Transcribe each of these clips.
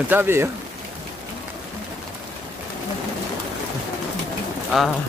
그건 짭이에요? 아.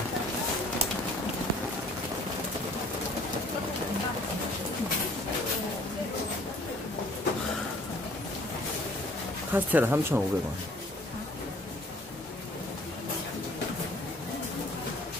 카스테라 3,500원.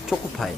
초코파이.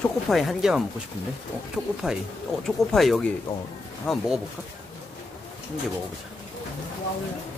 초코파이 한 개만 먹고 싶은데? 어, 초코파이. 어, 초코파이 여기, 어, 한번 먹어볼까? 한 개 먹어보자.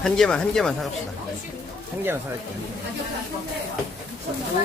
한 개만, 한 개만 사갑시다. 한 개만 사갈게요.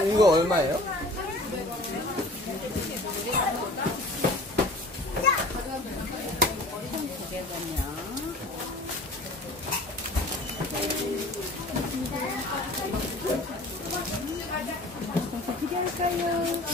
이- 이거 얼마예요?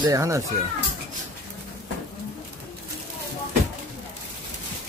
네, 하나 주세요.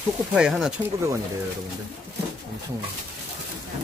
초코파이 하나 1,900원이래요, 여러분들. 엄청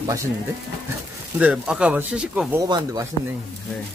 맛있는데? 근데 아까 막 시식거 먹어봤는데 맛있네. 네. 네.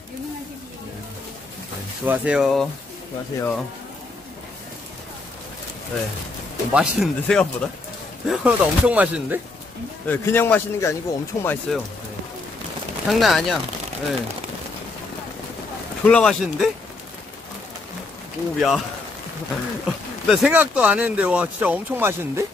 수고하세요. 수고하세요. 네. 어, 맛있는데, 생각보다? 생각보다 엄청 맛있는데? 네, 그냥 맛있는 게 아니고 엄청 맛있어요. 네. 장난 아니야. 네. 졸라 맛있는데? 오, 야. 나 생각도 안 했는데, 와, 진짜 엄청 맛있는데?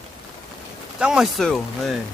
짱 맛있어요. 네.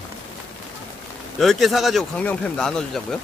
10개 사가지고 강명팸 나눠주자고요?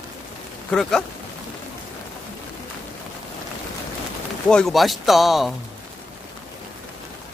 그럴까? 와, 이거 맛있다.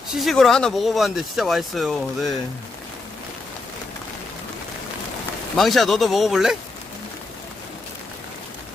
시식으로 하나 먹어봤는데 진짜 맛있어요. 네. 망시야, 너도 먹어볼래?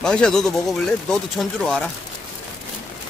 망시야, 너도 먹어볼래? 너도 전주로 와라.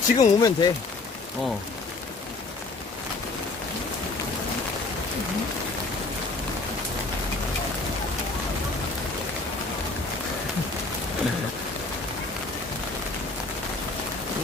지금 오면 돼. 어.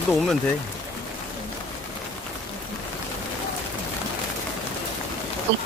너 오면 돼.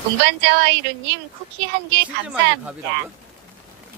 동반자와 이루님 쿠키 한 개 치즈 맛이 감사합니다.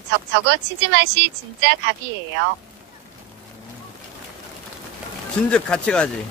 저, 저거 치즈 맛이 진짜 갑이에요. 진즉 같이 가지.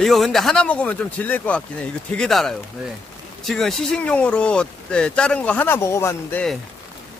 이거 근데 하나 먹으면 좀 질릴 것 같긴 해. 이거 되게 달아요. 네. 지금 시식용으로 네, 자른 거 하나 먹어봤는데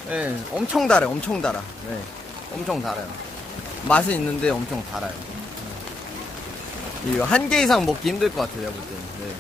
네, 엄청 달아요. 엄청 달아. 네, 엄청 달아요. 맛은 있는데 엄청 달아요. 네. 이거 한 개 이상 먹기 힘들 것 같아요. 내가 볼 때는. 네.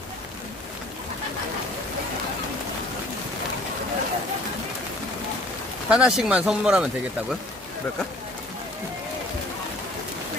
하나씩만 선물하면 되겠다고요? 그럴까?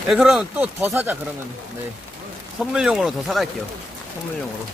네, 그럼 또 더 사자, 그러면. 네. 선물용으로 더 사갈게요. 선물용으로.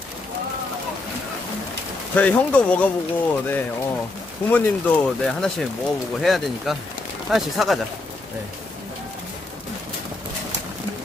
저희 형도 먹어보고, 네, 어, 부모님도, 네, 하나씩 먹어보고 해야 되니까, 하나씩 사가자. 네.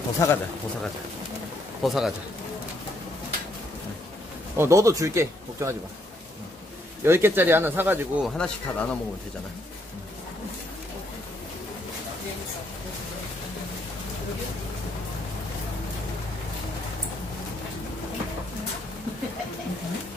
더 사가자, 더 사가자. 더 사가자. 어, 너도 줄게. 걱정하지 마. 10개짜리 하나 사가지고 하나씩 다 나눠 먹으면 되잖아.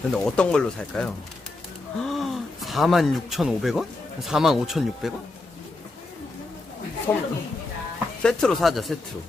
근데 어떤 걸로 살까요? 46,500원? 45,600원? 선, 세트로 사자, 세트로.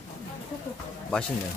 맛있네.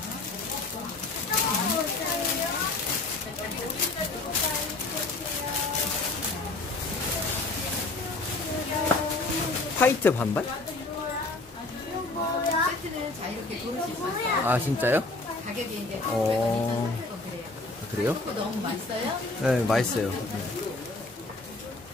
화이트 반반? 아, 진짜요? 어, 그래요. 그거 너무 맛있어요? 네, 맛있어요. 네.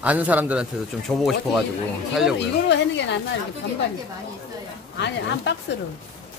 아는 사람들한테도 좀 줘보고 싶어가지고 살려고요. 이거로 하는 게 낫나 이렇게 반반 낮게 많이 있어요. 아니 한 박스로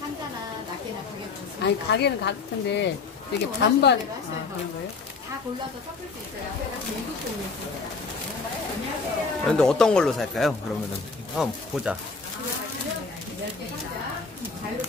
상자나 낮게나 보세요. 아니 가게는 같은데 이렇게 반반. 아, 그런 거예요? 다 골라서 섞을 수 있어요. 근데 어떤 걸로 살까요? 그러면은 한번 보자.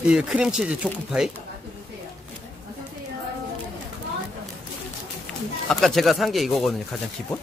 이 크림치즈 초코파이? 아까 제가 산 게 이거거든요, 가장 기본.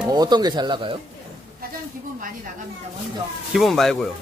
어, 어떤 게 잘 나가요? 가장 기본 많이 나갑니다. 먼저. 기본 말고요.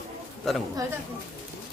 다른 거.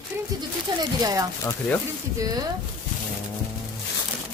크림치즈 추천해드려요. 아, 그래요? 크림치즈. 어,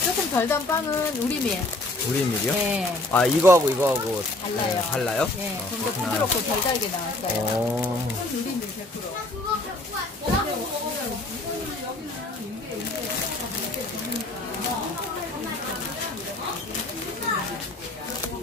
조금 덜 단 빵은 우리밀. 우리 밀이요? 네. 아, 이거하고 이거하고 달라요. 네, 달라요? 네. 어, 좀더 그렇구나. 부드럽고 덜 달게 나왔어요. 어, 우리밀 100%.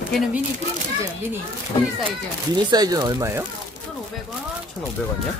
걔는 미니 크림치즈, 미니, 미니 사이즈. 미니 사이즈는 얼마예요? 1,500원. 1,500원이요?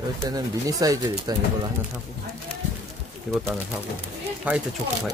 이럴 때는 미니 사이즈 일단 이걸로 하나 사고 이것도 하나 사고 화이트 초코파이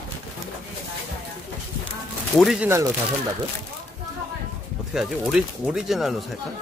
오리지널로 다 산다고요? 어떻게 하지? 오리, 오리지널로 살까?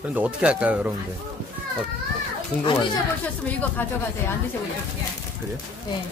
그런데 어떻게 할까요 여러분들? 막안 궁금하네 드셔보셨으면 이거 가져가세요. 안 드셔보셨으면. 그래요? 네.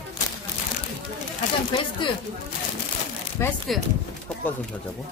가장 베스트. 베스트. 섞어서 사자고?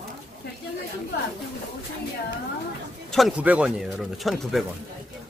1,900원이에요 여러분들. 1,900원.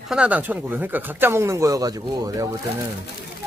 하나당 1,900원 그러니까 각자 먹는 거여가지고 내가 볼 때는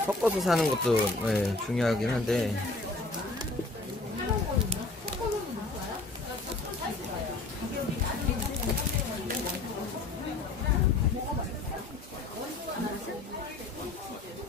섞어서 사는 것도 네, 중요하긴 한데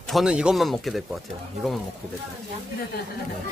저는 이것만 먹게 될 것 같아요 이것만 먹게 될 것 같아요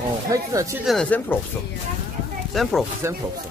어, 화이트나 치즈는 샘플 없어. 샘플 없어, 샘플 없어.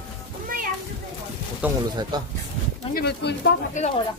어떤 걸로 살까? 아니, 왜 그거 밖에다 버려?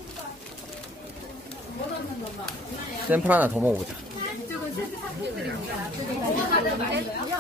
샘플 하나 더 먹어보자.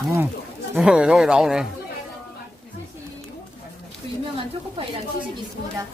음, 저기 나오네. 그 유명한 초코파이랑 시식이 있습니다.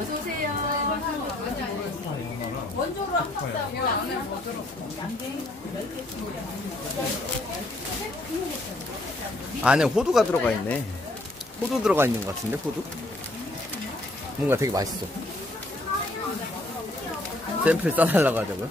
어서 오세요. 원조로 한 안에 호두가 들어가 있네. 호두 들어가 있는 것 같은데, 호두? 뭔가 되게 맛있어. 샘플 싸달라고 하자고요?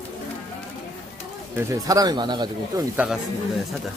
그래서 사람이 많아가지고 좀 이따가 네, 사자.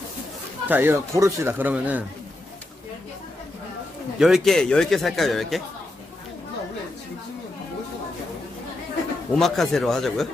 자, 이거 고릅시다. 그러면은 10개, 10개 살까요? 10개? 오마카세로 하자고요?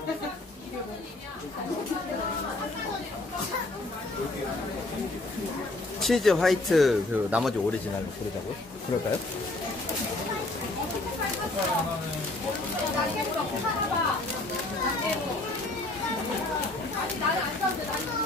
치즈 화이트 그 나머지 오리지널로 고르자고요? 그럴까요?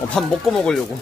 어, 밥 먹고 먹으려고.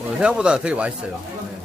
어, 생각보다 되게 맛있어요. 네.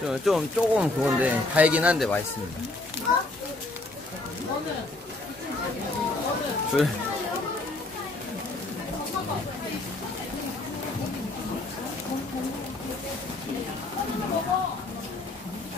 좀, 좀 조금 그건데 달긴 한데 맛있습니다. 줄.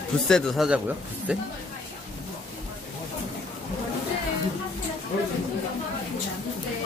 부세도 사자고요? 부세?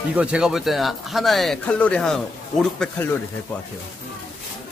이거 제가 볼 때는 하나에 칼로리 한 5, 600 칼로리 될 것 같아요.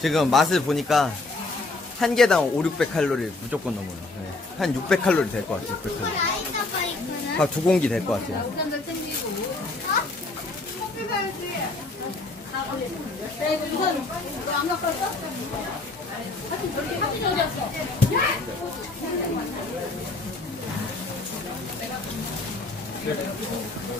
지금 맛을 보니까 한 개당 5, 600 칼로리 무조건 넘어요. 네. 한600 칼로리 될 것 같아요. 600 칼로리. 한두 공기 될 것 같아요.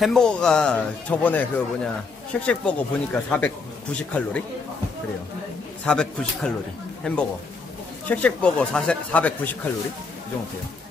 햄버거가 저번에 그 뭐냐 쉑쉑버거 보니까 490 칼로리? 그래요. 490 칼로리 햄버거. 쉑쉑버거 490 칼로리? 이 정도 돼요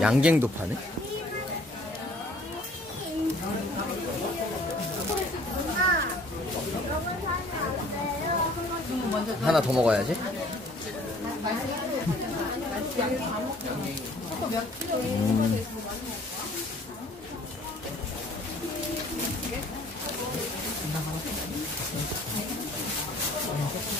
양갱도 파네? 하나 더 먹어야지. 음.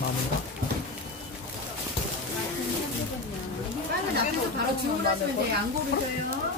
마음인가? 빵은 앞에서 바로 주문하시면 돼요. 안 고르셔요.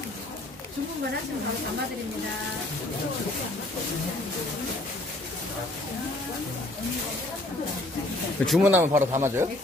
주문만 하시면 바로 담아드립니다. 그 주문하면 바로 담아줘요? 네.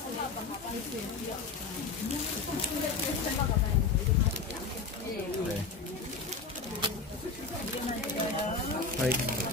알겠습니다.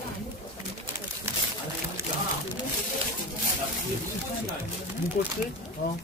눈꽃이? 어.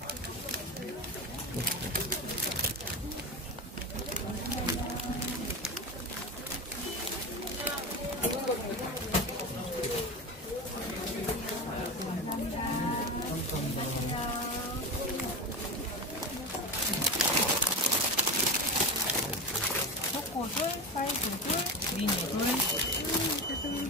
초코돌, 사이즈돌, 미니돌,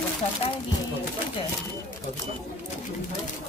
녹차 딸기, 소재.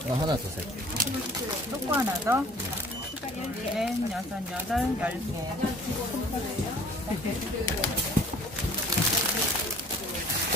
나 하나 더 살게. 초코 하나 더. 엔, 여섯, 여덟, 열 개.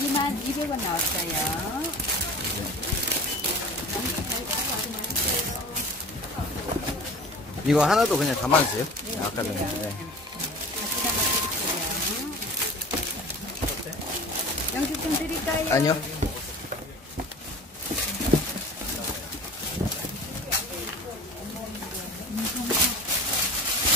이만 200원 나왔어요. 이거 하나도 그냥 담아주세요. 아까 전에. 네. 영수 좀 드릴까요? 아니요.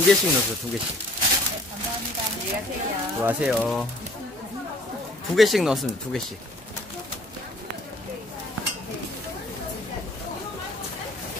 두 개씩 넣어요, 두 개씩. 수고하세요. 두 개씩 넣었습니다, 두 개씩.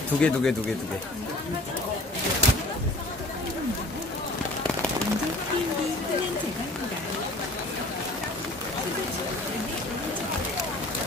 두 개, 두 개, 두 개, 두 개.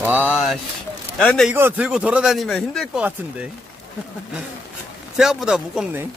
와, 씨. 야, 근데 이거 들고 돌아다니면 힘들 것 같은데. 생각보다 무겁네.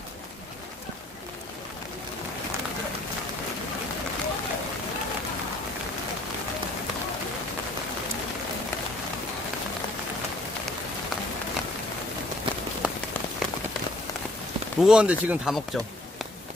무거운데 지금 다 먹죠.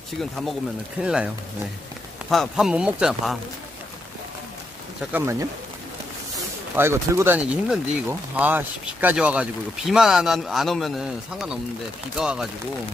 지금 다 먹으면 큰일 나요. 네. 밥 못 먹잖아, 밥. 잠깐만요. 아 이거 들고 다니기 힘든데 이거 아 씨, 비까지 와가지고 이거 비만 안, 와- 안 오면은 상관없는데 비가 와가지고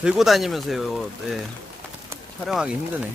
들고 다니면서 요 네 촬영하기 힘드네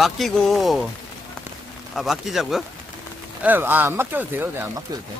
맡기고 아 맡기자고요? 예, 아, 안 맡겨도 돼요. 네, 안 맡겨도 돼.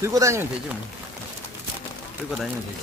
들고 다니면 되지, 뭐. 들고 다니면 되지.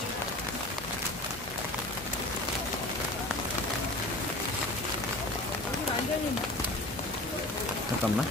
잠깐만.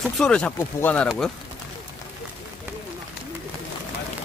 숙소를 잡고 보관하라고요?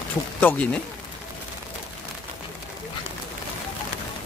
족덕이네?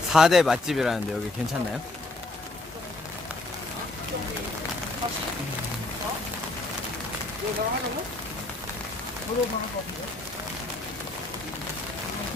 4대 맛집이라는데 여기 괜찮나요?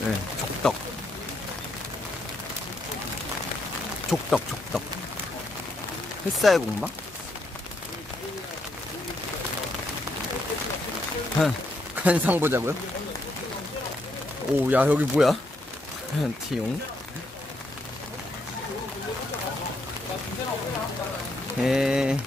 네, 족덕. 족덕, 족덕. 햇살 공방? 한상 보자고요? 오, 야, 여기 뭐야? 티용. 에.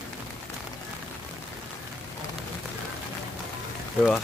우와,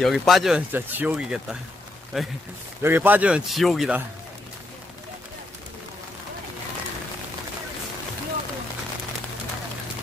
여기 빠지면 진짜 지옥이겠다. 여기 빠지면 지옥이다.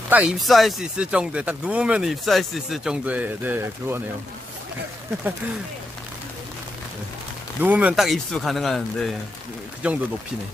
딱 입사할 수 있을 정도에, 딱 누우면 입사할 수 있을 정도의, 네, 그거네요. 누우면 딱 입수 가능한데, 그 정도 높이네.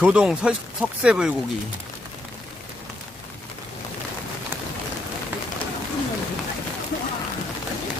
교동 설- 석쇠불고기.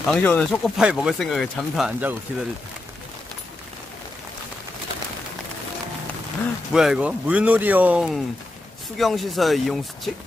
당신 오늘 초코파이 먹을 생각에 잠도 안 자고 기다렸다. 뭐야 이거? 물놀이용 수경시설 이용 수칙?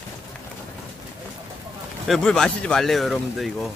네, 물 마시지 말래요 여러분들 이거.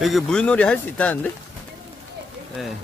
여기 물놀이 할 수 있다는데? 네.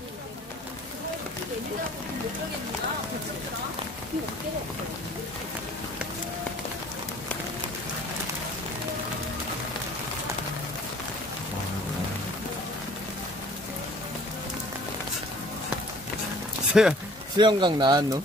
수영, 수영강 나왔노?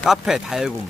카페 달굼.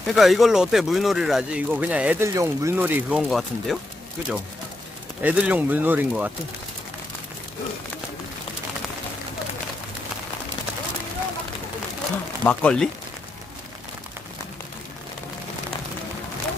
그러니까 이걸로 어떻게 물놀이를 하지? 이거 그냥 애들용 물놀이 그건 것 같은데요? 그죠? 애들용 물놀이인 것 같아. 막걸리?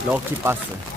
럭키 바스.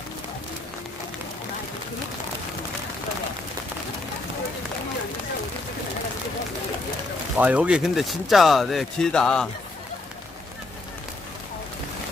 와 여기 근데 진짜 네 길다.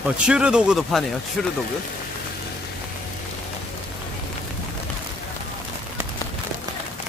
어 츄르도그도 파네요. 츄르도그.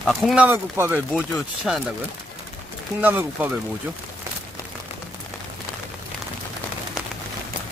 아 콩나물국밥에 모주 추천한다고요? 콩나물국밥에 모주?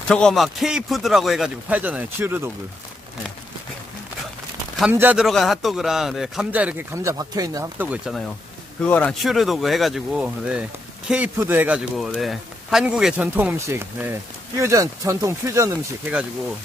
저거 막 K푸드라고 해가지고 팔잖아요. 츄르도그. 네. 감자 들어간 핫도그랑 네, 감자 이렇게 감자 박혀 있는 핫도그 있잖아요. 그거랑 츄르도그 해가지고 네, K푸드 해가지고 네, 한국의 전통 음식 네, 퓨전 전통 퓨전 음식 해가지고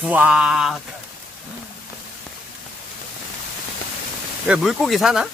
부악. 왜 물고기 사나?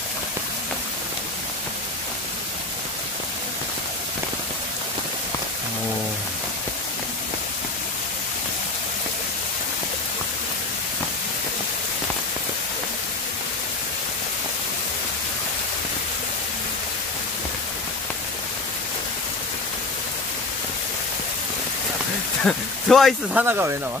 트와이스 사나가 왜 나와?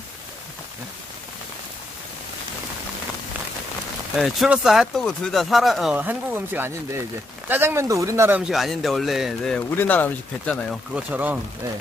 네, 추러스 핫도그 둘 다 사라, 어, 한국 음식 아닌데, 이제, 짜장면도 우리나라 음식 아닌데, 원래, 네, 우리나라 음식 됐잖아요. 그것처럼, 네.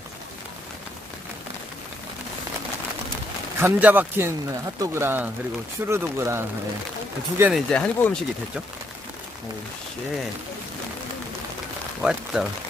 감자 박힌 핫도그랑, 그리고 추르도그랑, 네. 그두 개는 이제 한국 음식이 됐죠. oh, shit. What the.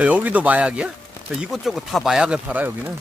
야, 여기도 마약이야? 야, 이곳저곳 다 마약을 팔아, 여기는.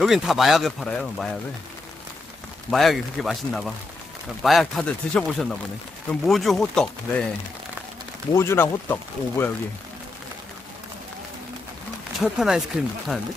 여긴 다 마약을 팔아요, 마약을. 마약이 그렇게 맛있나봐. 마약 다들 드셔보셨나 보네. 그럼 모주 호떡, 네. 모주랑 호떡. 오, 뭐야, 여기. 철판 아이스크림도 파는데?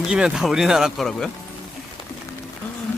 우기면 다 우리나라 거라고요?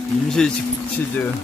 임실식 치즈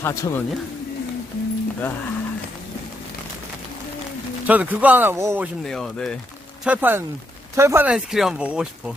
4,000원이야? 아. 저는 그거 하나 먹어보고 싶네요. 네. 철판, 철판 아이스크림 한번 먹어보고 싶어.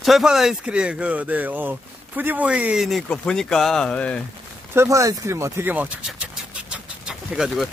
철판 아이스크림, 그, 네, 어, 푸디보이니 거 보니까, 네. 철판 아이스크림 막 되게 막 착착착착착착착 해가지고,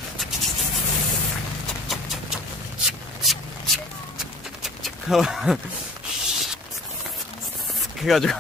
해가지고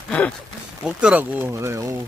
먹더라고. 네, 오.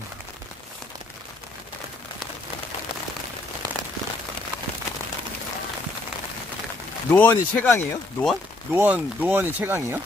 노원이 최강이에요? 노원? 노원 노원이 최강이에요?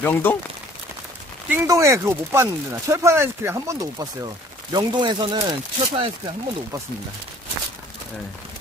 명동? 띵동에 그거 못 봤는데 나 철판 아이스크림 한 번도 못 봤어요. 명동에서는 철판 아이스크림 한 번도 못 봤습니다. 네.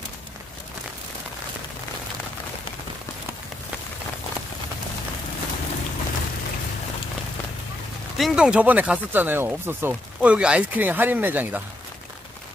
띵동 저번에 갔었잖아요. 없었어. 어, 여기 아이스크림 할인 매장이다.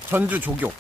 전주 조교.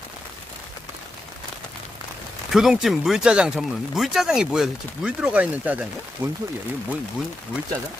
교동찜 물짜장 전문. 물짜장이 뭐야 대체? 물 들어가 있는 짜장이야? 뭔 소리야? 이거 뭘, 물, 물짜장?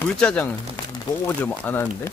물짜장 먹어보지 않았는데?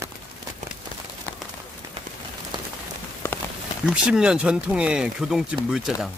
60년 전통의 교동찜 물짜장.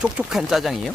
촉촉한 짜장이에요?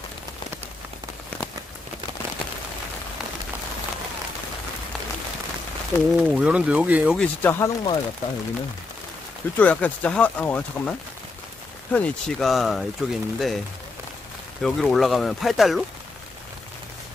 오, 여러분들 여기 여기 진짜 한옥마을 같다. 여기는 이쪽 약간 진짜 하, 어 잠깐만 현 위치가 이쪽에 있는데 여기로 올라가면 8달로?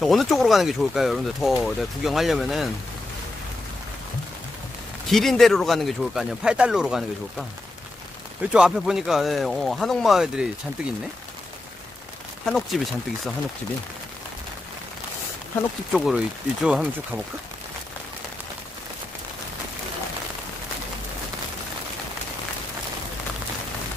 어느 쪽으로 가는 게 좋을까요, 여러분들? 더 네, 구경하려면은 기린대로로 가는 게 좋을까 아니면 팔달로로 가는 게 좋을까? 이쪽 앞에 보니까 네, 어, 한옥마을들이 잔뜩 있네. 한옥집이 잔뜩 있어 한옥집이. 한옥집 쪽으로 이, 이쪽 한번 쭉 가볼까?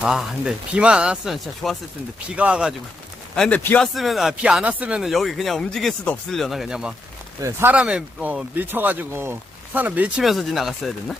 아, 근데 비만 안 왔으면 진짜 좋았을 텐데 비가 와가지고. 아, 근데 비 왔으면, 아, 비 안 왔으면 여기 그냥 움직일 수도 없으려나, 그냥 막. 네, 사람에, 어, 밀쳐가지고, 사람 밀치면서 지나갔어야 됐나?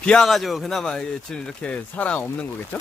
비 와가지고 그나마 지금 이렇게 사람 없는 거겠죠?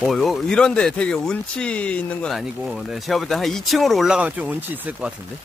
어, 요, 이런데 되게 운치 있는 건 아니고, 네, 제가 볼 때 한 2층으로 올라가면 좀 운치 있을 것 같은데.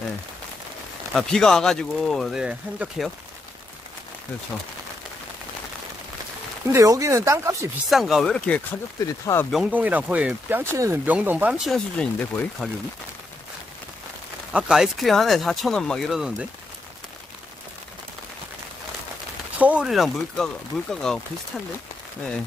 네. 아, 비가 와가지고, 네, 한적해요. 그렇죠. 근데 여기는 땅값이 비싼가? 왜 이렇게 가격들이 다 명동이랑 거의 뺨치는, 명동 뺨치는 수준인데, 거의? 가격이? 아까 아이스크림 하나에 4,000원 막 이러던데? 서울이랑 물가가, 물가가 비슷한데? 네.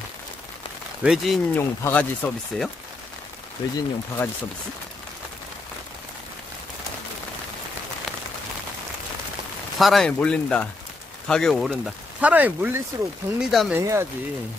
외지인용 바가지 서비스예요 외지인용 바가지 서비스? 사람이 몰린다. 가격 오른다. 사람이 몰릴수록 박리담회 해야지.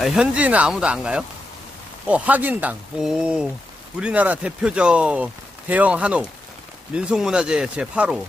아, 현지인은 아무도 안 가요? 어, 학인당. 오, 우리나라 대표적 대형 한옥. 민속문화재 제8호.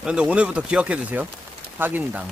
그런데 오늘부터 기억해두세요. 학인당.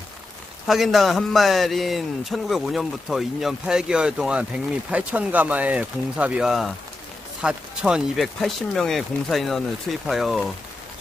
학인당은 한마일인 1905년부터 2년 8개월 동안 백미 8,000가마의 공사비와 4,280명의 공사 인원을 투입하여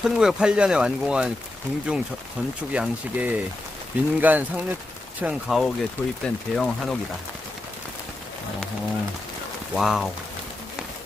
1908년에 완공한 궁중 저- 건축 양식의 민간 상류층 가옥에 도입된 대형 한옥이다. 어허, wow.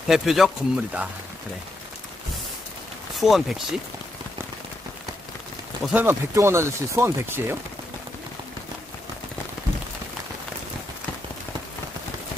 대표적 건물이다. 그래. 수원 백씨? 어, 설마 백종원 아저씨 수원 백씨예요?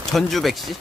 전주 백시?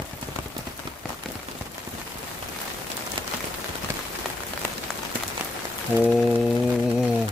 오.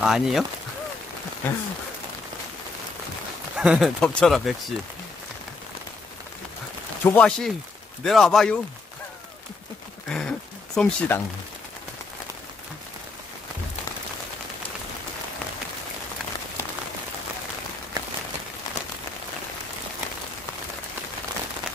아니요? 덮쳐라, 백씨. 조바씨, 내려와봐요. 솜씨당.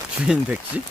주인 백씨?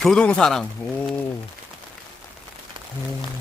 교동사랑. 오. 오.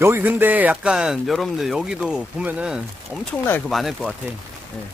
여기 근데 약간 여러분들 여기도 보면은 엄청나게 그 많을 것 같아. 예.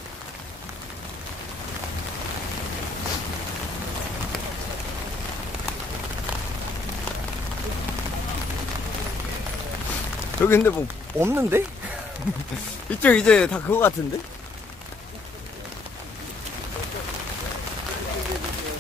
여기 근데 뭐 없는데? 이쪽 이제 다 그거 같은데?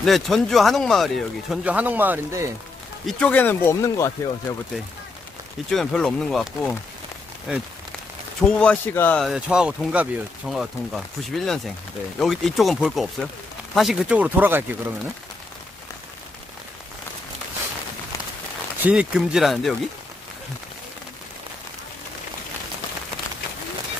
네, 전주 한옥마을이에요, 여기. 전주 한옥마을인데, 이쪽에는 뭐 없는 것 같아요, 제가 볼 때. 이쪽엔 별로 없는 것 같고, 네, 조바 씨가 네, 저하고 동갑이에요. 저하고 동갑. 91년생. 네, 여기, 이쪽은 볼 거 없어요. 다시 그쪽으로 돌아갈게요, 그러면은. 진입 금지라는데, 여기?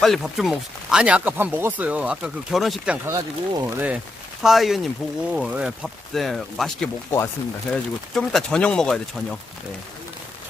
빨리 밥 좀 먹, 아니, 아까 밥 먹었어요. 아까 그 결혼식장 가가지고, 네. 하하이유님 보고 예, 밥 네, 맛있게 먹고 왔습니다. 그래가지고 좀 이따 저녁 먹어야 돼 저녁. 네.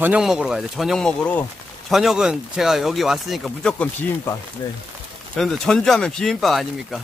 저녁 먹으러 가야 돼. 저녁 먹으러 저녁은 제가 여기 왔으니까 무조건 비빔밥. 네. 그런데 전주하면 비빔밥 아닙니까?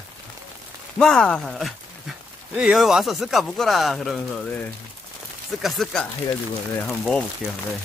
마 예, 여기 와서 쓸까 먹어라 그러면서 네. 쓸까 쓸까 해가지고 네, 한번 먹어볼게요. 네.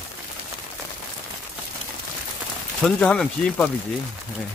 전주하면 비빔밥이지. 네.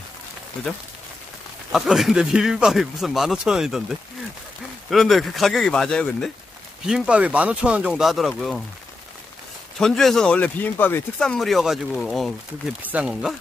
그죠? 아까 근데 비빔밥이 무슨 15,000원이던데? 그런데 그 가격이 맞아요, 근데? 비빔밥이 15,000원 정도 하더라고요. 전주에서는 원래 비빔밥이 특산물이어가지고, 어, 그렇게 비싼 건가?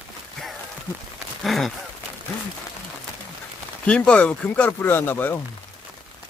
비빔밥에 뭐 금가루 뿌려놨나봐요.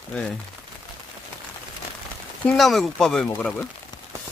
네. 콩나물 국밥을 먹으라고요?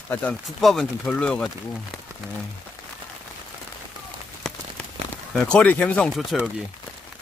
아, 일단 국밥은 좀 별로여가지고, 네. 네, 거리 갬성 좋죠, 여기.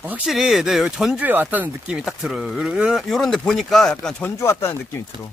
확실히 네 여기 전주에 왔다는 느낌이 딱 들어요. 요런, 요런 데 보니까 약간 전주 왔다는 느낌이 들어.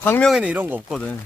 광명에는 이런 거 없거든.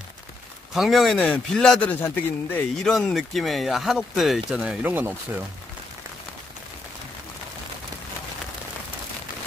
광명에는 빌라들은 잔뜩 있는데 이런 느낌의 한옥들 있잖아요. 이런 건 없어요.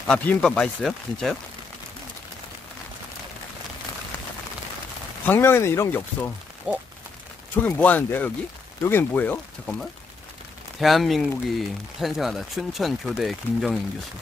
아 비빔밥 맛있어요? 진짜요? 광명에는 이런 게 없어. 어? 저긴 뭐 하는데요, 여기? 여기는 뭐예요? 잠깐만. 대한민국이 탄생하다. 춘천 교대 김정인 교수.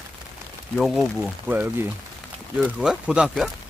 여고부. 뭐야, 여기. 여기 그거야? 고등학교야?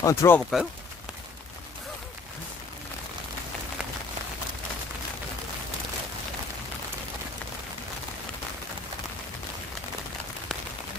한번 들어가 볼까요?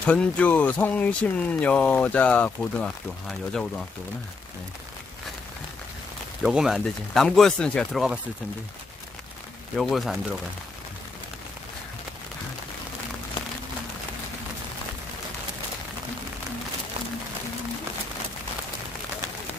전주 성심여자 고등학교. 아, 여자 고등학교구나. 네. 여고면 안 되지. 남고였으면 제가 들어가 봤을 텐데. 여고에서 안 들어가요.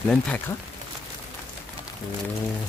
렌탈카? 오.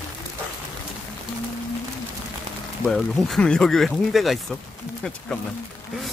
뭐야, 여기 홍, 여기 왜 홍대가 있어? 잠깐만.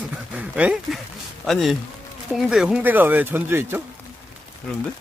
에? 아니, 홍대, 홍대가 왜 전주에 있죠? 여러분들?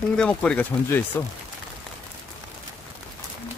홍대 먹거리가 전주에 있어.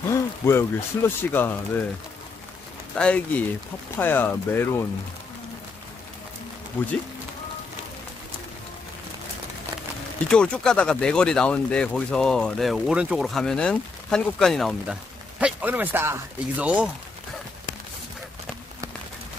헉, 뭐야, 여기 슬러시가, 네. 딸기, 파파야, 메론. 뭐지? 이쪽으로 쭉 가다가 네거리 나오는데 거기서 네 오른쪽으로 가면은 한국관이 나옵니다. 하이 어그러면시다! 여기서.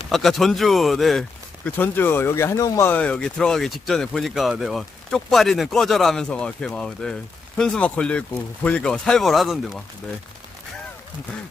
아까 전주 네그 전주 여기 한옥마을 여기 들어가기 직전에 보니까 네 막 쪽발이는 꺼져라 하면서 막 이렇게 막 네 현수 막 걸려 있고 보니까 막 살벌하던데 막네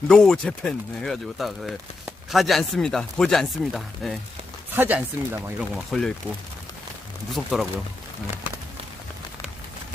노 재팬 네, 해가지고 딱 네, 가지 않습니다. 보지 않습니다. 네. 사지 않습니다. 막 이런 거 막 걸려 있고. 무섭더라고요. 네.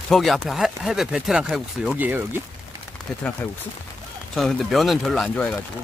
저기 앞에 할, 할배 베테랑 칼국수 여기에요 여기? 베테랑 칼국수? 저는 근데 면은 별로 안 좋아해가지고.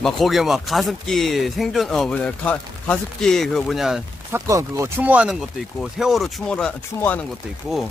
막 거기에 막 가습기 생존 어 뭐냐 가, 가습기 그 뭐냐 사건 그거 추모하는 것도 있고 세월호 추모라, 추모하는 것도 있고.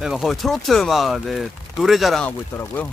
네, 막 거기 트로트 막 네, 노래 자랑하고 있더라고요.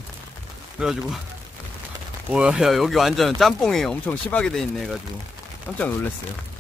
그래가지고. 오야 야, 여기 완전 짬뽕이 엄청 심하게 돼 있네 해가지고 깜짝 놀랐어요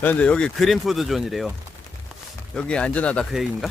근데 여기 그린푸드 존이래요. 여기 안전하다 그 얘기인가?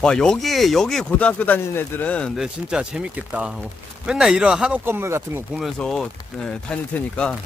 와 여기 여기 고등학교 다니는 애들은 네, 진짜 재밌겠다. 어, 맨날 이런 한옥 건물 같은 거 보면서 네, 다닐 테니까.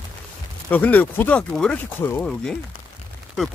야 근데 고등학교 왜 이렇게 커요 여기?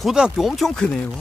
고등학교 엄청 크네. 와.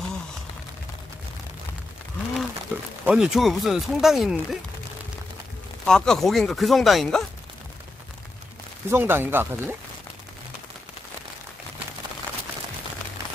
아니 저기 무슨 성당이 있는데? 아, 아까 거긴가 그 성당인가? 그 성당인가 아까 전에?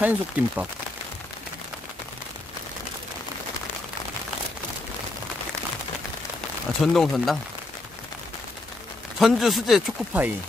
한속김밥. 아, 전동선당? 전주 수제 초코파이.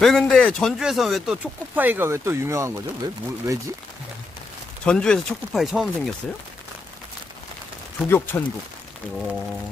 왜 근데 전주에서 왜 또 초코파이가 왜 또 유명한 거죠? 왜, 뭐, 왜지? 전주에서 초코파이 처음 생겼어요? 조격천국. 오.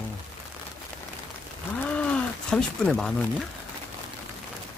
30분에 만 원이야?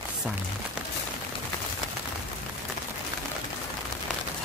비싸네.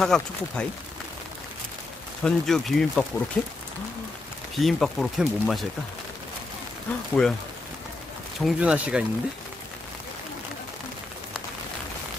사각 초코파이? 전주 비빔밥 고로케? 비빔밥 고로케는 뭔 맛일까? 뭐야? 정준하 씨가 있는데?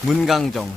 문강정.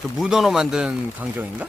저 문어로 만든 강정인가?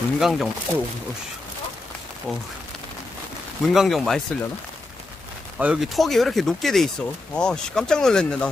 문강정. 어, 어, 씨. 어. 문강정 맛있으려나? 아 여기 턱이 왜 이렇게 높게 돼 있어? 아씨 깜짝 놀랐네 나.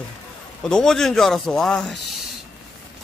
어, 넘어지는 줄 알았어. 와씨.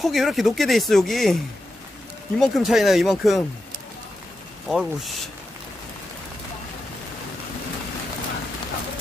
턱이 왜 이렇게 높게 돼 있어 여기? 이만큼 차이 나요 이만큼. 아이고 씨.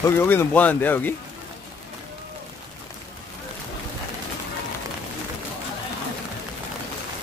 여기 여기는 뭐 하는데요 여기?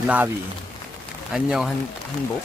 나비. 안녕 한 한복.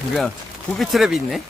그냥 부비 트랩이 있네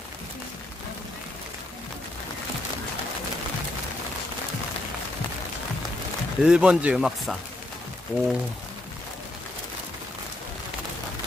1번지 음악사. 오.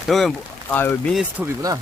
여기 뭐, 아, 여기 미니스톱이구나.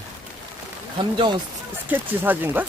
감정 스, 케치 사진인가?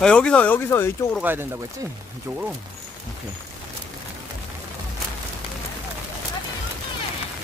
아, 여기서 여기서 이쪽으로 가야 된다고 했지? 이쪽으로? 오케이.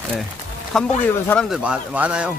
네. 한복 입은 사람들 마, 많아요.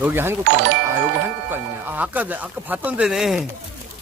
여기 한국관. 아, 여기 한국관이네. 아, 아까, 내- 아까 봤던 데네.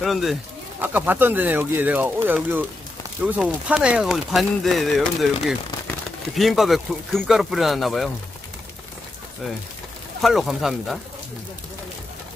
여러분들, 아까 봤던 데네, 여기. 내가, 어, 야, 여기, 여기서 뭐 파네. 하고 봤는데, 네, 여러분들, 여기, 그 비빔밥에 구- 금가루 뿌려놨나봐요. 네. 팔로 감사합니다.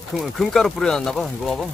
금, 금가루 뿌려놨나봐. 이거 봐봐.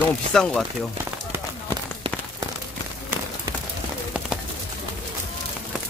너무 비싼 것 같아요.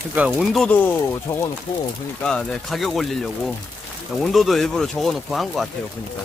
그러니까 온도도 적어놓고 그러니까 네, 가격 올리려고 온도도 일부러 적어놓고 한 것 같아요. 그러니까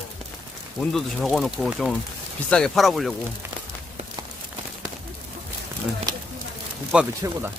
온도도 적어놓고 좀 비싸게 팔아보려고. 네. 국밥이 최고다.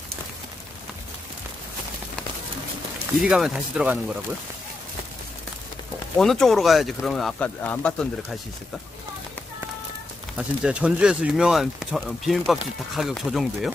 이리 가면 다시 들어가는 거라고요? 어, 어느 쪽으로 가야지 그러면 아까 안 봤던 데를 갈 수 있을까? 아 진짜 전주에서 유명한 저- 어, 비빔밥집 다 가격 저 정도예요?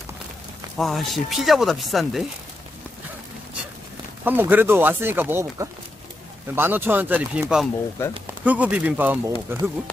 와씨 피자보다 비싼데? 한번 그래도 왔으니까 먹어볼까? 15,000원짜리 비빔밥 한번 먹어볼까요? 흑우 비빔밥 한번 먹어볼까요? 흑우?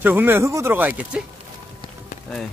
저 분명히 흑우 들어가 있겠지? 네.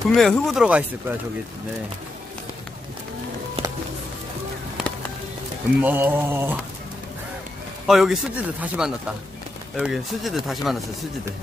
분명히 흑우 들어가 있을 거야 저기 네. 음모 아 여기 수지들 다시 만났다 여기 수지들 다시 만났어요 수지들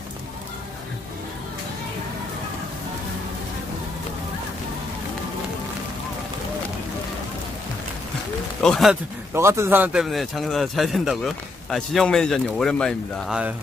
너 같은, 너 같은 사람 때문에 장사 잘 된다고요? 아, 진영 매니저님, 오랜만입니다. 아유,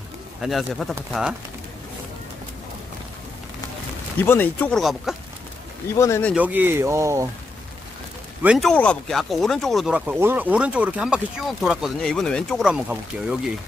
안녕하세요, 파타파타. 이번에 이쪽으로 가볼까? 이번에는 여기, 어, 왼쪽으로 가볼게요. 아까 오른쪽으로 오른, 오른쪽으로 이렇게 한 바퀴 쭉 돌았거든요. 이번에 왼쪽으로 한번 가볼게요. 여기,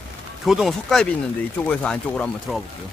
교동 석갈비 있는데 이쪽에서 안쪽으로 한번 들어가 볼게요.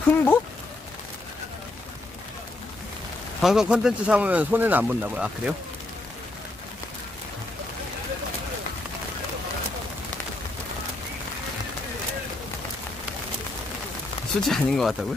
흥부? 방송 컨텐츠 삼으면 손해는 안 본다고요? 아, 그래요? 수지 아닌 것 같다고요?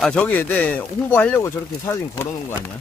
아 저기 내 홍보하려고 저렇게 사진 걸어놓은 거 아니야?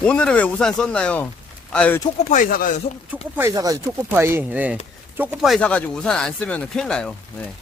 오늘은 왜 우산 썼나요? 아 초코파이 사가지고 초- 초코파이 사가지고 초코파이 네 초코파이 사가지고 우산 안 쓰면 큰일 나요 네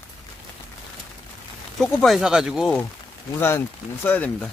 초코파이 사가지고 우산 써야 됩니다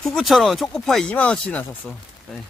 후구처럼 초코파이 2만원치나 샀어 네.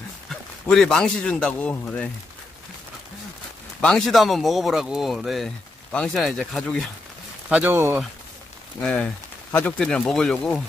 우리 망시 준다고 네 망시도 한번 먹어보라고, 네. 망시랑 이제 가족이, 가족, 네. 가족들이랑 먹으려고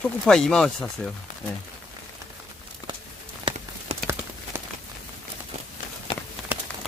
초코파이 2만원치 샀어요. 네.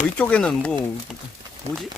어, 이쪽에는 뭐, 뭐지?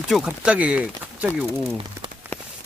이쪽 갑자기, 갑자기, 오,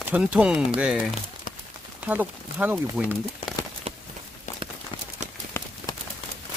전통, 네. 한옥, 한옥이 보이는데?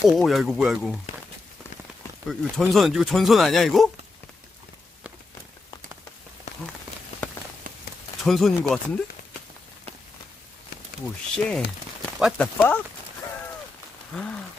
오, 야, 이거 뭐야, 이거. 어, 이거 전선, 이거 전선 아니야, 이거? 어? 전선인 것 같은데? oh, shit. What the fuck?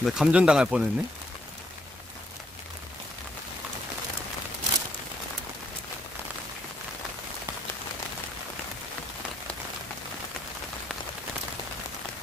나 감전당할 뻔했네?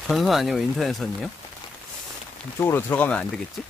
전선 아니고 인터넷선이에요? 이쪽으로 들어가면 안 되겠지?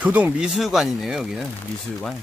교동 미술관이네요, 여기는. 미술관.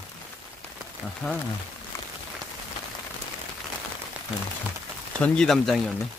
아하. 네, 저- 전기 담장이었네.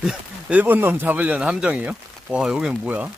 일본 놈 잡으려는 함정이에요? 와, 여기는 뭐야? 여-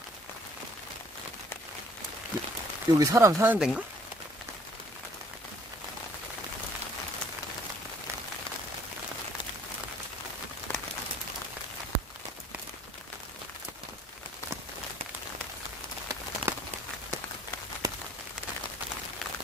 여기 사람 사는 데인가?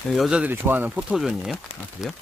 여기 여자들이 좋아하는 포토존이에요? 아, 그래요?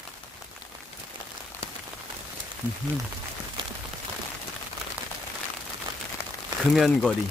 금연거리.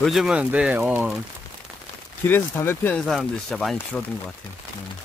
요즘은 네, 어, 길에서 담배 피우는 사람들 진짜 많이 줄어든 것 같아요. 음.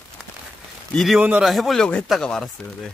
이리 오너라 해보려고 했다가 말았어요. 네.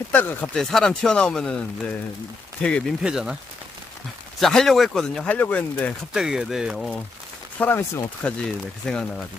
했다가 갑자기 사람 튀어나오면은 네, 되게 민폐잖아. 진짜 하려고 했거든요. 하려고 했는데 갑자기 네, 어, 사람 있으면 어떡하지? 네, 그 생각 나가지고.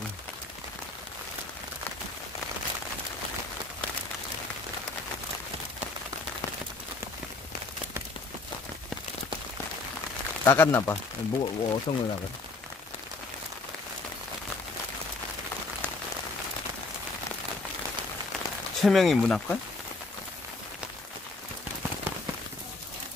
나갔나봐. 뭐, 뭐, 어떤 거 나갔? 최명희 문학관?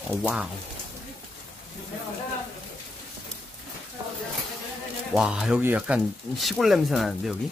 어, 와우. 와, 여기 약간 시골 냄새 나는데, 여기?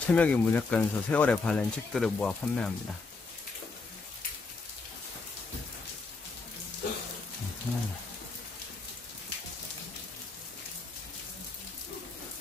최명희 문학관에서 세월에 발린 책들을 모아 판매합니다.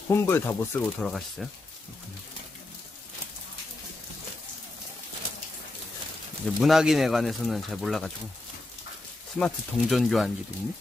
홈부에 다 못 쓰고 돌아가셨어요? 그렇군요. 문학인에 관해서는 잘 몰라가지고 스마트 동전 교환기도 있네.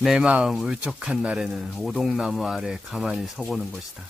내 마음 울적한 날에는 오동나무 아래 가만히 서보는 것이다.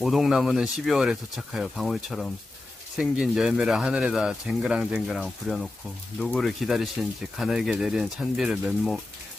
오동나무는 12월에 도착하여 방울처럼 생긴 열매를 하늘에다 쟁그랑쟁그랑 부려놓고 누구를 기다리시는지 가늘게 내리는 찬비를 맨몸,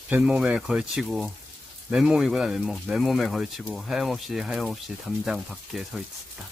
맨몸에 걸치고 맨몸이구나 맨몸 맨몸에 걸치고 하염없이 하염없이 담장 밖에 서 있었다.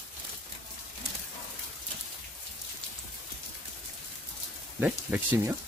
네? 맥심이요?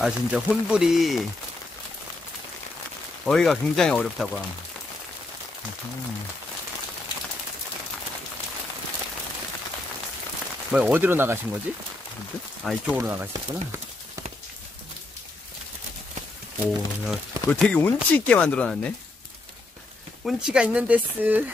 아 진짜 혼불이 어휘가 굉장히 어렵다고 함. 뭐야 어디로 나가신 거지? 아 이쪽으로 나가셨구나. 오, 야, 이거 되게 운치 있게 만들어놨네. 운치가 있는 데스.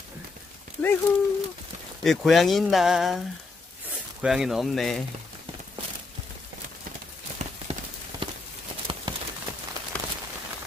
레후. 예, 고양이 있나? 고양이는 없네.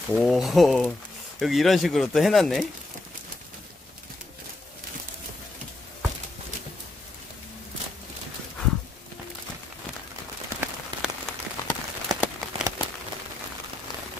오, 여기 이런 식으로 또 해놨네.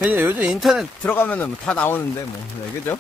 이제 요즘 인터넷 들어가면은 다 나오는데 뭐, 네, 그죠?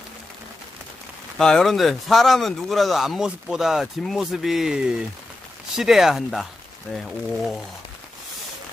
아, 여러분들, 사람은 누구라도 앞모습보다 뒷모습이 실해야 한다. 네, 오.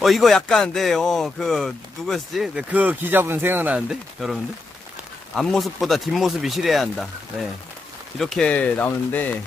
어, 이거 약간, 네, 어, 그, 누구였지? 네, 그 기자분 생각나는데? 여러분들? 앞모습보다 뒷모습이 실해야 한다. 네. 이렇게 나오는데,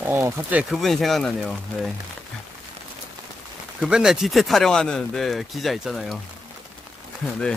어, 갑자기 그분이 생각나네요. 네. 그 맨날 디테 타령하는, 네, 기자 있잖아요. 네.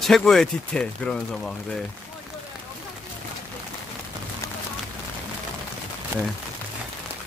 최고의 디테, 그러면서 막, 네. 네.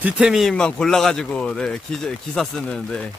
디테미만 골라가지고 네 기자 기사 쓰는 네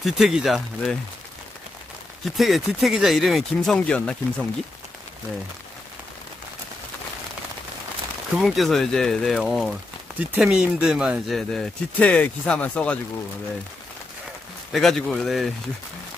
디테 기자 네 디테 디테 기자 이름이 김성기였나 김성기 네 그분께서 이제 네 어 디테미님들만 이제 네 디테 기사만 써가지고 네 해가지고 네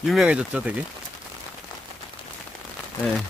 유- 유명해졌죠 되게 네.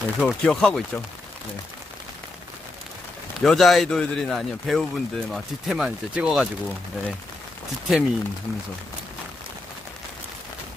네, 그거 기억하고 있죠. 네. 여자 아이돌들이나 아니면 배우분들 막 뒤태만 이제 찍어가지고, 네. 뒤태민 하면서.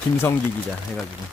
김성기 기자 해가지고.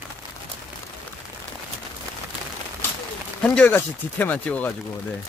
한결같이 뒤태만 찍어가지고, 네.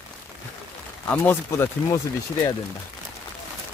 앞모습보다 뒷모습이 실해야 된다.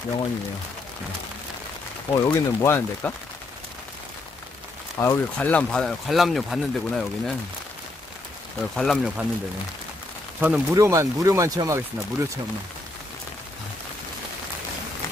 명언이네요. 네. 어, 여기는 뭐 하는 데일까? 아, 여기 관람, 받, 관람료 받는 데구나, 여기는. 여기 관람료 받는 데네. 저는 무료만, 무료만 체험하겠습니다. 무료 체험만.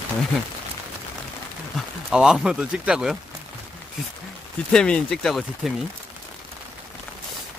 아, 마음으로 찍자고요? 디- 디테민 찍자고, 디테민.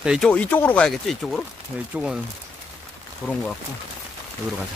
자, 이쪽, 이쪽으로 가야겠죠? 이쪽으로? 네, 이쪽은 그런 것 같고. 여기로 가자.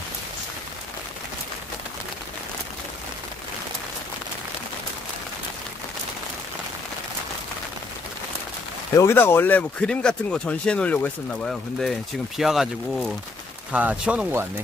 여기다가 원래 뭐 그림 같은 거 전시해 놓으려고 했었나 봐요. 근데 지금 비 와가지고 다 치워 놓은 것 같네.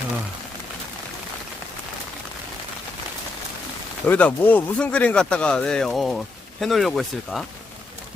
아. 여기다 뭐 무슨 그림 갖다가 네, 어, 해놓으려고 했을까?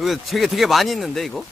여기 되게 되게 많이 있는데 이거?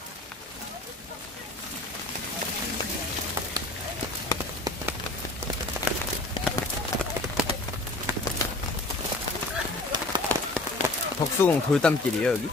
덕수궁 돌담길이에요 여기?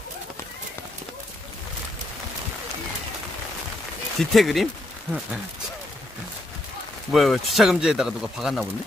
뒤태 그림? 뭐야 왜 주차 금지에다가 누가 박았나 본데?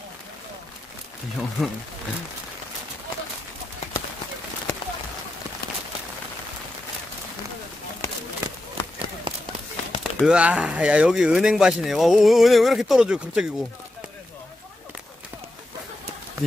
으아 야 여기 은행밭이네 와 오, 은행 왜 이렇게 떨어져 갑자기 이거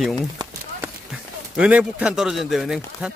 용 은행 폭탄 떨어지는데 은행 폭탄?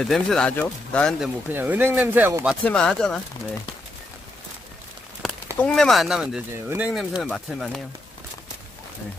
네, 냄새 나죠? 나는데 뭐 그냥 은행 냄새야 뭐 맡을만 하잖아. 네. 똥내만 안 나면 되지. 은행 냄새는 맡을만 해요. 네.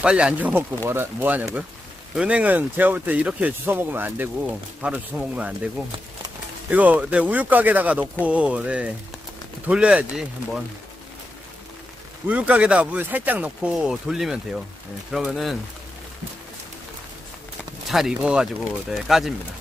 빨리 안 주워 먹고 뭐라, 뭐 하냐고요? 은행은 제가 볼 때 이렇게 주워 먹으면 안 되고, 바로 주워 먹으면 안 되고, 이거, 네, 우유가게다가 넣고, 네, 돌려야지, 한번. 우유가게다가 물 살짝 넣고 돌리면 돼요. 네, 그러면은, 잘 익어가지고, 네, 까집니다.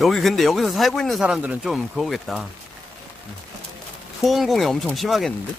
여기 근데 여기서 살고 있는 사람들은 좀 그거겠다. 소음공해 엄청 심하겠는데?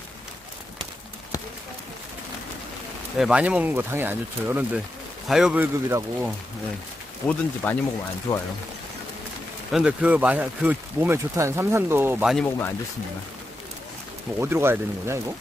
네, 많이 먹는 거 당연히 안 좋죠. 여러분들, 과요불급이라고, 네, 뭐든지 많이 먹으면 안 좋아요. 그런데 그, 마, 그 몸에 좋다는 삼산도 많이 먹으면 안 좋습니다. 뭐 어디로 가야 되는 거냐, 이거?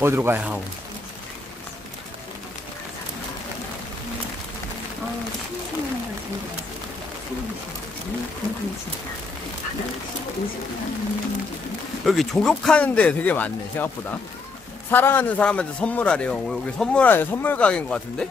어디로 가야 하오? 여기 조격하는 데 되게 많네 생각보다 사랑하는 사람한테 선물하래요 어, 여기 선물하는 선물 가게인 것 같은데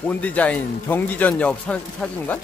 온 디자인 경기전 옆 사, 사진관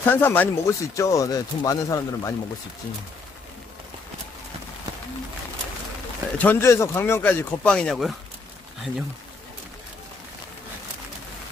산삼 많이 먹을 수 있죠 네, 돈 많은 사람들은 많이 먹을 수 있지 전주에서 광명까지 겉방이냐고요? 아니요.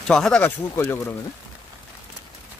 저 하다가 죽을걸요, 그러면은?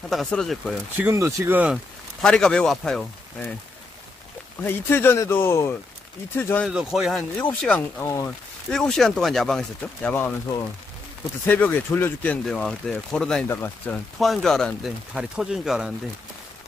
하다가 쓰러질 거예요. 지금도 지금 다리가 매우 아파요. 네. 한 이틀 전에도, 이틀 전에도 거의 한 7시간, 어, 7시간 동안 야방했었죠? 야방하면서, 그것도 새벽에 졸려 죽겠는데, 막 그때 걸어 다니다가 진짜 토하는 줄 알았는데, 다리 터지는 줄 알았는데,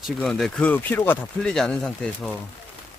지금 네, 그 피로가 다 풀리지 않은 상태에서,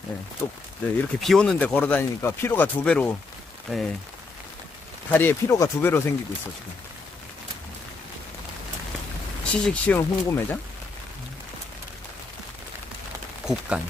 네, 또, 네, 이렇게 비 오는데 걸어 다니니까 피로가 두 배로, 네, 다리에 피로가 두 배로 생기고 있어, 지금. 시식 쉬운 홍보 매장? 곡간.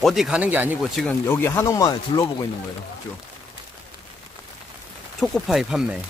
어디 가는 게 아니고 지금 여기 한옥마을 둘러보고 있는 거예요. 쭉. 초코파이 판매.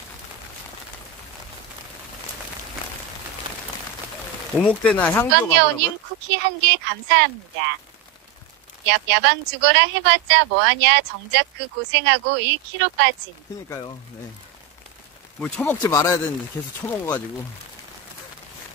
오목대나 뭐라고요? 꽝여우님 쿠키 한 개 감사합니다. 야, 야방 죽어라 해봤자 뭐하냐 정작 그 고생하고 1kg 빠진. 그니까요, 네. 뭐 처먹지 말아야 되는데 계속 처먹어가지고.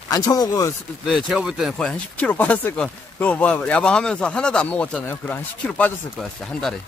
안 처먹으면, 스- 네, 제가 볼 때는 거의 한 10kg 빠졌을 거야. 그거 뭐, 야방하면서 하나도 안 먹었잖아요. 그럼 한 10kg 빠졌을 거야, 진짜, 한 달에.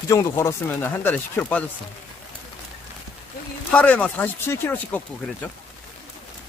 그 정도 걸었으면 한 달에 10kg 빠졌어. 하루에 막 47kg씩 걷고 그랬죠?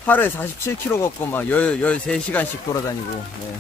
하루에 47kg 걷고 막 10, 13시간씩 돌아다니고, 네.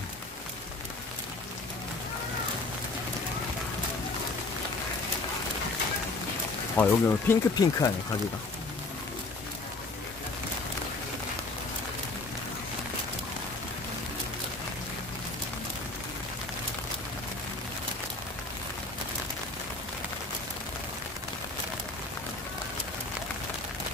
아 여기 핑크핑크하네 가게가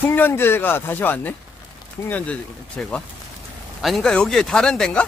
풍년제가 다시 왔네? 풍년제 제가? 아닌가? 여기에 다른 데인가?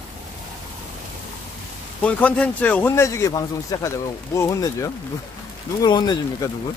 본 컨텐츠 혼내주기 방송 시작하자고요. 뭐 혼내줘요? 누, 누굴 혼내줍니까, 누굴?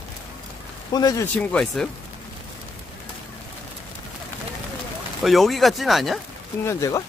혼내줄 친구가 있어요? 어, 여기가 찐 아니야? 풍년제가?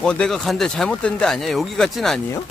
어, 내가 간데 잘못된 데 아니야? 여기가 찐 아니에요?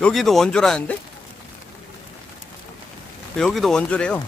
여기도 원조라는데? 여기도 원조래요.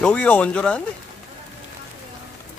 여기가 원조라는데?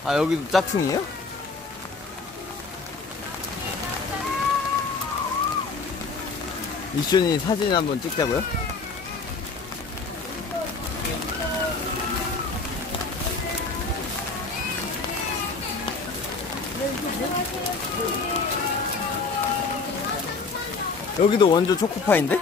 아, 여기도 짝퉁이에요? 미션이 사진 한번 찍자고요? 여기도 원조 초코파인데?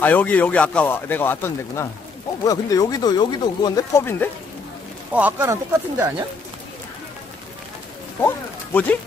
아 여기 여기 아까 와- 내가 왔던 데구나. 어 뭐야 근데 여기도 여기도 그건데 펍인데? 어 아까랑 똑같은 데 아니야? 어? 뭐지?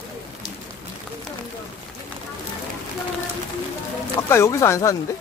아까 여기서 안 샀는데?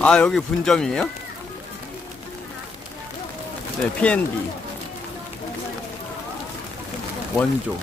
아 여기 분점이에요? 네 P&D 원조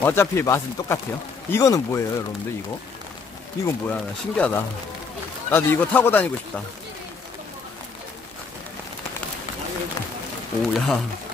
어차피 맛은 똑같아요. 이거는 뭐예요 여러분들 이거? 이건 뭐야? 나 신기하다. 나도 이거 타고 다니고 싶다. 오야.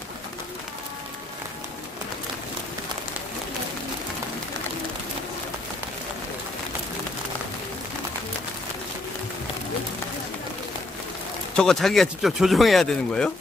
저거 자기가 직접 조종해야 되는 거예요?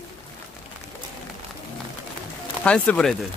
한스 브레드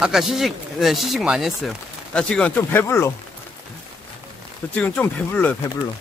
아까 시식 네 시식 많이 했어요. 나 지금 좀 배불러. 저 지금 좀 배불러요 배불러.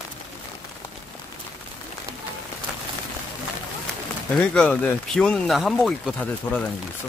네, 그러니까 네, 비 오는 날 한복 입고 다들 돌아다니고 있어.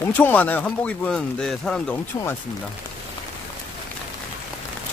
엄청 많아요 한복 입은 데 사람들 엄청 많습니다.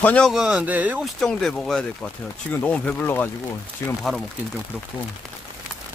저녁은 네 7시 정도에 먹어야 될 것 같아요. 지금 너무 배불러가지고 지금 바로 먹긴 좀 그렇고.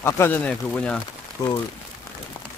아까 전에 그 뭐냐 그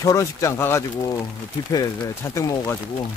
결혼식장 가가지고 뷔페 잔뜩 먹어가지고.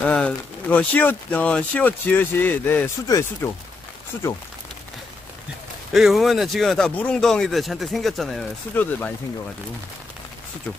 어, 시옷 어, 시옷 지읒이 네 수조에 수조 수조. 여기 보면은 지금 다 무릉덩이들 잔뜩 생겼잖아요. 수조들 많이 생겨가지고. 수조.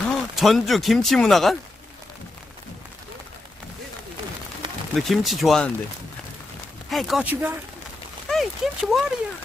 헉, 전주 김치 문화관? 근데 김치 좋아하는데. Hey 고추가 Hey 김치 warrior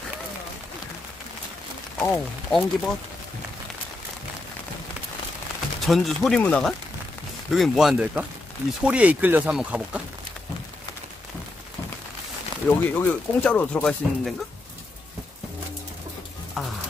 어 엉기벗 전주 소리문화관? 여긴 뭐 하는 데일까? 이 소리에 이끌려서 한번 가볼까? 여기 여기 공짜로 들어갈 수 있는 데인가? 아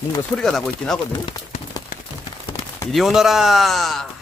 뭔가 소리가 나고 있긴 하거든 이리 오너라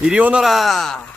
이리 오너라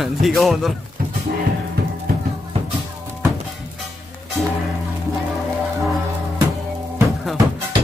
네가 오너라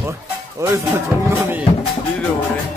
어, 어디서 종놈이 이리로 오네.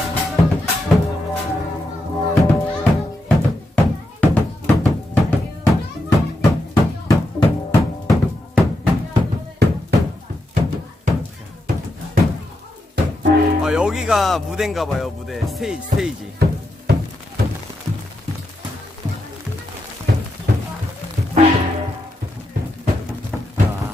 아 여기가 무대인가 봐요 무대. 스테이지 스테이지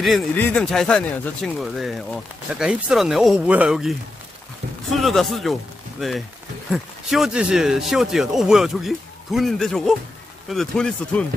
리듬, 리듬 잘 사네요, 저 친구. 네, 어, 약간 힙스럽네. 오, 뭐야, 여기. 수조다, 수조. 네. 시오찌시, 시오찌였. 오, 뭐야, 저기? 돈인데, 저거? 근데 돈 있어, 돈.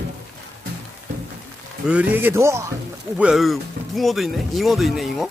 우리에게 돈! 오, 뭐야, 여기 붕어도 있네? 잉어도 있네, 잉어?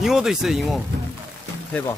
잉어도 있어요, 잉어. 대박.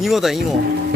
잉어다 잉어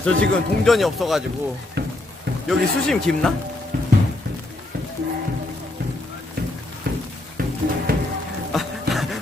아 저 지금 동전이 없어가지고 여기 수심 깊나? 아,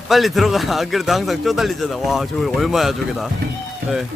빨리 들어가 안 그래도 항상 쪼달리잖아 와 저거 얼마야 저게다 네.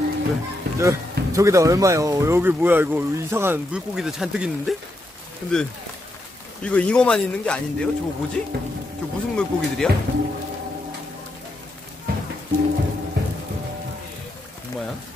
저, 저, 저기다 얼마요 여기 뭐야 이거 이상한 물고기들 잔뜩 있는데? 근데 이거 잉어만 있는 게 아닌데요? 저거 뭐지? 저 무슨 물고기들이야? 뭐야?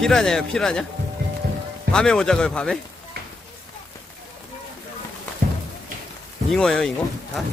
피라냐요 피라냐? 밤에 오자고요 밤에? 잉어예요 잉어? 다?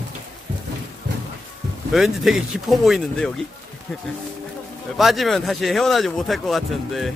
왠지 되게 깊어 보이는데 여기? 빠지면 다시 헤어나지 못할 것 같은데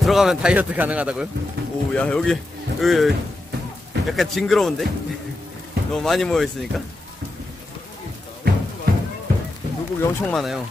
들어가면 다이어트 가능하다고요? 오야 여기, 여기 여기 약간 징그러운데? 너무 많이 모여있으니까 물고기 엄청 많아요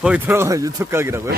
거기 들어가면 유튜브 각이라고요?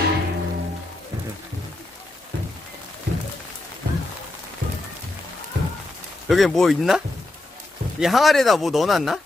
여기 뭐 있나? 이 항아리에다 뭐 넣어놨나?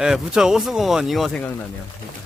예, 부처 호수공원 잉어 생각나네요. 그러니까.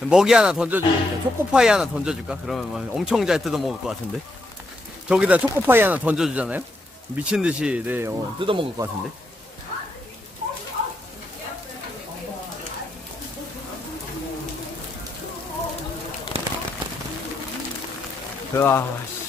먹이 하나 던져줄까? 초코파이 하나 던져줄까? 그러면 막 엄청 잘 뜯어먹을 것 같은데? 저기다 초코파이 하나 던져주잖아요? 미친 듯이, 네, 어, 뜯어먹을 것 같은데? 으아, 씨.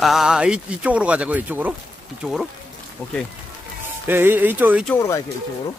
아, 아, 이, 이쪽으로 가자고요, 이쪽으로? 이쪽으로? 오케이. 네, 이, 이쪽, 이쪽으로 갈게요, 이쪽으로.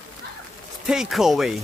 스테이크 어웨이.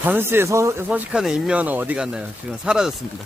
5시에 서, 서식하는 인면허 어디 갔나요? 지금 사라졌습니다.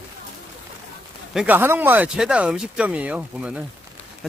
그러니까 한옥마을 최다 음식점이에요, 보면은.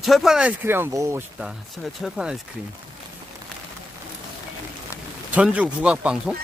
철판 아이스크림 한번 먹어보고 싶다. 철, 철판 아이스크림. 전주 국악방송?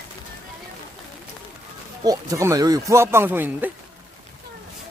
어, 잠깐만, 여기 국악방송 있는데?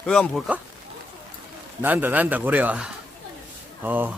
여기 한번 볼까? 난다, 난다, 고래와. 어.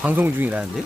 방송 중이라는데?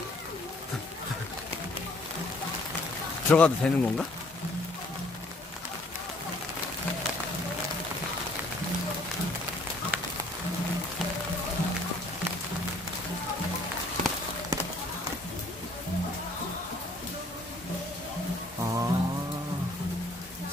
들어가도 되는 건가?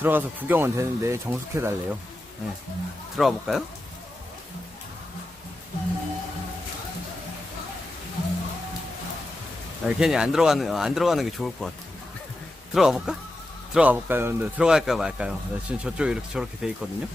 들어가서 구경은 되는데 정숙해달래요. 네. 들어가 볼까요? 아, 괜히 안 들어가는, 안 들어가는 게 좋을 것 같아. 들어가 볼까? 들어가 볼까요? 근데 들어갈까요, 말까요? 네, 지금 저쪽에 이렇게 저렇게 돼 있거든요?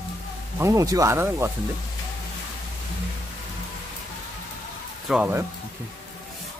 방송 지금 안 하는 것 같은데? 들어가 봐요? 오케이.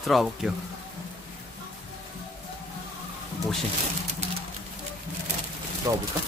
들어가 볼게요. 오신. 들어가 볼까?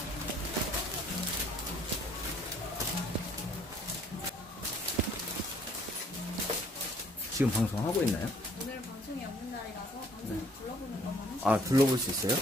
지금 방송하고 있나요? 오늘 방송이 없는 날이라서 방송 불러보는 것만 하시 아, 둘러볼 수 있어요?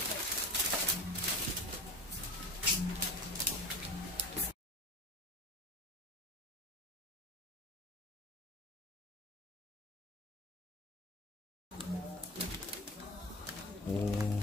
오.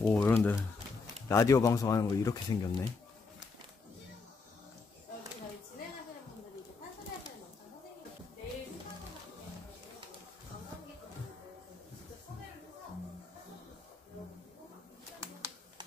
오, 이런데. 라디오 방송하는 거 이렇게 생겼네.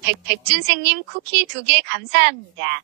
백, 백준생님 쿠키 두 개 감사합니다.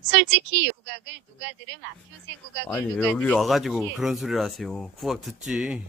솔직히 국악을 누가 들음 앞표 세 국악을 아니, 누가 여기 들음 와가지고 쿠키. 그런 소리를 하세요. 국악 듣지.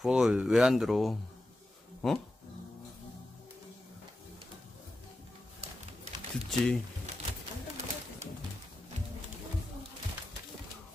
국악을 왜 안 들어? 어? 듣지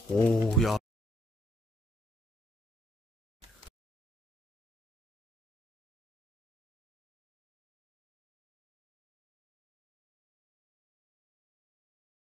오야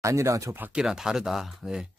아니랑 저 밖이랑 다르다 네.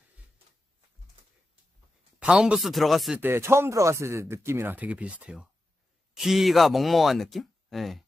방음부스 들어갔을 때 처음 들어갔을 때 느낌이랑 되게 비슷해요 귀가 멍멍한 느낌? 네.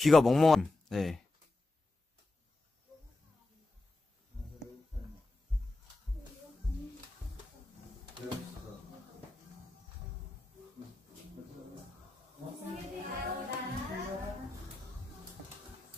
귀가 멍멍한, 네.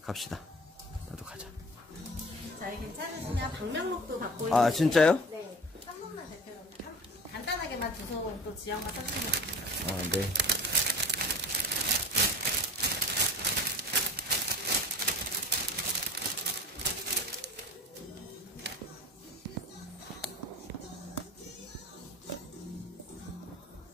갑시다. 나도 가자. 저희 괜찮으시면 방명록도 받고 있는데 아, 진짜요? 네. 한 번만 대표로 간- 간단하게만 주소 또 지역만 써주시면. 아, 네.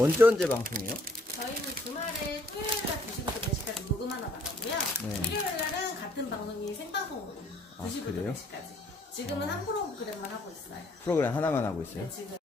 언제 언제 방송해요? 저희는 주말에 토요일 날 2시부터 4시까지 녹음 하나 나가고요. 네. 일요일 날은 같은 방송이 생방송으로 아, 2시부터 그래요? 4시까지. 지금은 한 프로그램만 하고 있어요. 프로그램 하나만 하고 있어요? 네, 지금.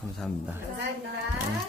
감사합니다. 감사합니다.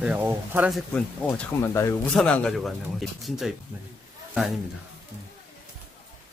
네, 어, 파란색 분. 어, 잠깐만, 나 이거 우산 안 가져갔네. 어, 진짜 이쁘네. 아, 아닙니다. 네.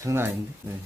장난 아닌데? 네.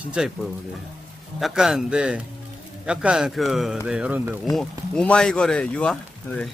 진짜 이뻐요, 네. 약간, 네. 약간 그, 네, 여러분들, 오, 오마이걸의 유아? 네.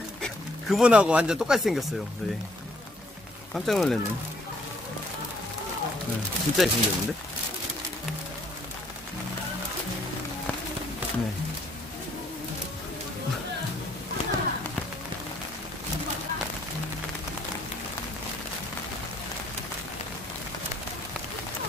그분하고 완전 똑같이 생겼어요, 네. 깜짝 놀랐네. 네, 진짜 생겼는데?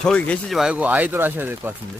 저기 계시지 말고 아이돌 하셔야 될 것 같은데.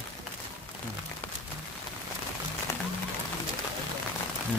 네.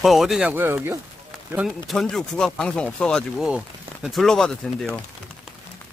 거기 어디냐고요, 여기요? 전, 전주 국악 방송 없어가지고 둘러봐도 된대요.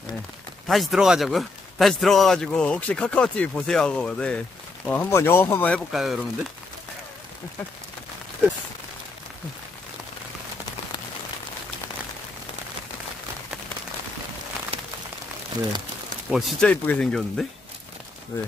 네. 다시 들어가자고요? 다시 들어가가지고 혹시 카카오 TV 보세요 하고 네. 어, 한번 영업 한번 해볼까요, 여러분들? 네. 와, 진짜 이쁘게 생겼는데? 네.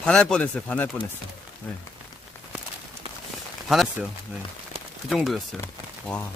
반할 뻔했어요, 반할 뻔했어. 네. 반했어요, 네. 그 정도였어요. 와.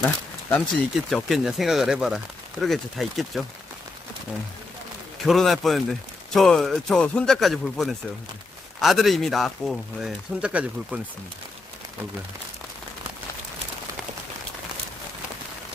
나, 남친 있겠지, 없겠냐 생각을 해봐라. 그러겠죠, 다 있겠죠. 네. 결혼할 뻔했는데, 저, 저 손자까지 볼 뻔했어요. 아들은 이미 낳았고, 네, 손자까지 볼 뻔했습니다. 어구야.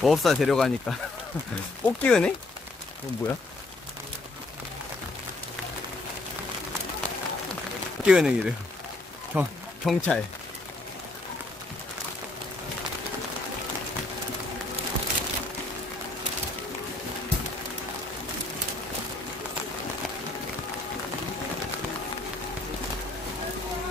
보업사 데려가니까. 뽑기 은행? 그건 뭐야? 뽑기 은행이래요. 경, 경찰.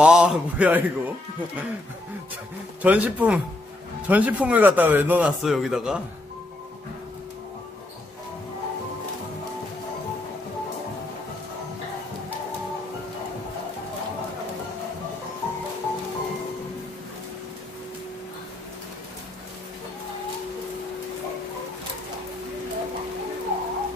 와, 뭐야, 이거. 전시품, 전시품을 갖다가 왜 넣어놨어, 여기다가?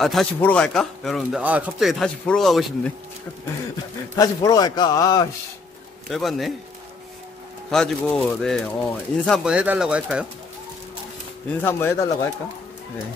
아, 다시 보러 갈까? 여러분들. 아, 갑자기 다시 보러 가고 싶네. 다시 보러 갈까? 아, 씨. 열받네. 가지고 네, 어, 인사 한번 해달라고 할까요? 인사 한번 해달라고 할까? 네.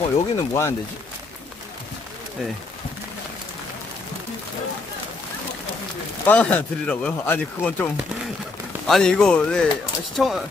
어, 여기는 뭐 하는 데지? 네. 빵 하나 드리라고요? 아니, 그건 좀. 아니, 이거, 네, 시청,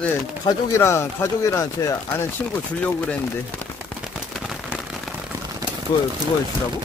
네, 가족이랑, 가족이랑 제 아는 친구 주려고 그랬는데. 그거, 그거 주라고?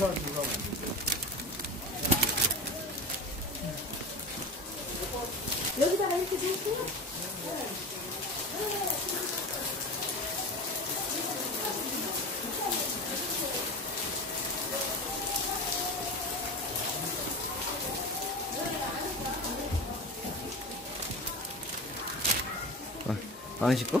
당신 거?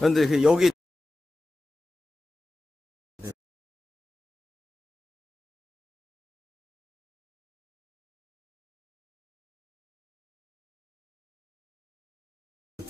근데 그 여기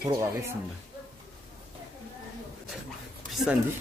보러 가겠습니다. 비싼디?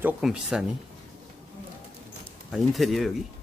조금 비싸니? 아 인테리어 여기?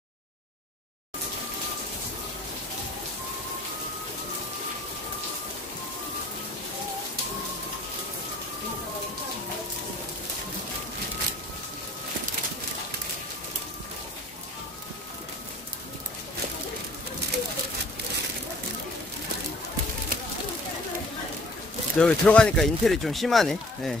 여기 들어가니까 인텔이 좀 심하네. 네.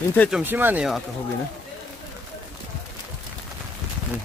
인텔 좀 심하네요. 아까 거기는. 네.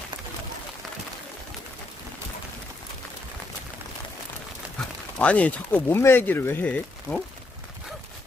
아니 자꾸 몸매 얘기를 왜 해? 어?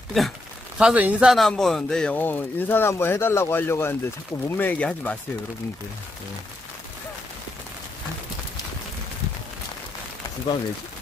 그냥 가서 인사나 한번 네, 어, 인사나 한번 해달라고 하려고 하는데 자꾸 몸매 얘기 하지 마세요, 여러분들. 네. 누가 왜지?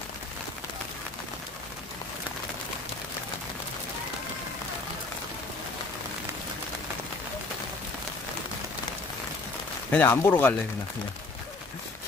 그냥 안 보러 갈래 그냥 그냥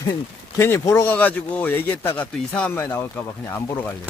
괜히, 괜히 보러 가가지고 얘기했다가 또 이상한 말 나올까봐 그냥 안 보러 갈래요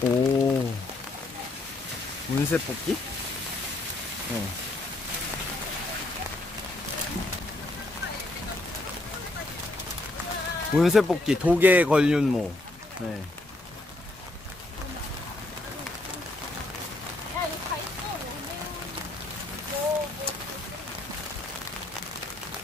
네. 오 문세 뽑기? 어. 문세 뽑기 도개 걸륜모 네.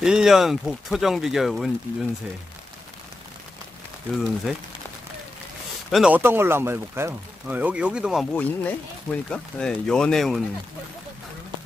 일년복 토정 비결 운, 윤세. 윤세? 근데 어떤 걸로 한번 해볼까요? 어, 여기, 여기도만 뭐 있네? 보니까? 네, 연애운,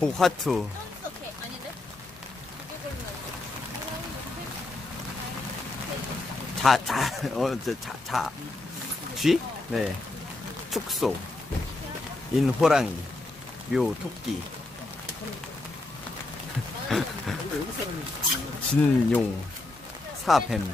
복화투. 자, 자, 어, 저, 자, 자. 쥐? 네. 축소. 인 호랑이. 묘, 토끼. 진용, 사뱀,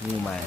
무말.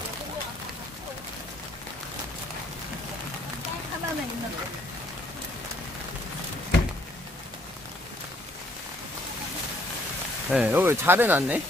네, 여기 잘 해놨네.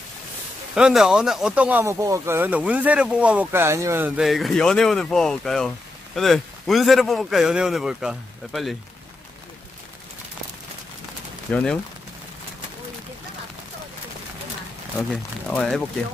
그런데 어느, 어떤 거 한번 뽑아볼까요? 근데 운세를 뽑아볼까요? 아니면, 네, 이거 연애운을 뽑아볼까요? 근데 운세를 뽑을까? 연애운을 볼까? 네, 빨리. 연애운? 오케이, 한번 해볼게.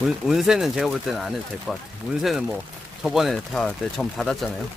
운, 운세는 제가 볼 때는 안 해도 될 것 같아. 운세는 뭐, 저번에 다, 네, 점 받았잖아요. 네.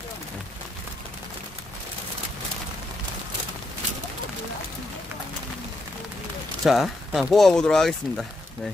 자, 뽑아보도록 하겠습니다. 네.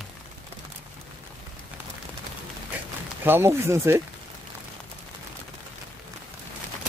감옥 운세?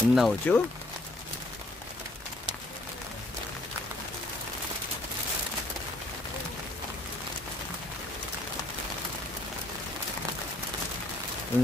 안 나오죠?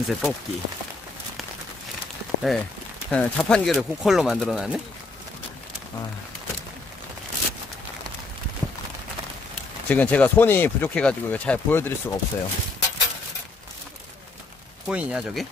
세 뽑기. 예. 네, 자판기를 고컬로 만들어 놨네? 아. 지금 제가 손이 부족해가지고 잘 보여드릴 수가 없어요. 코인이냐, 저게?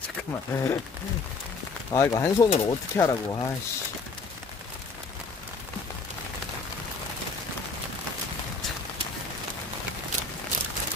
잠깐만. 아, 이거 한 손으로 어떻게 하라고, 아이씨.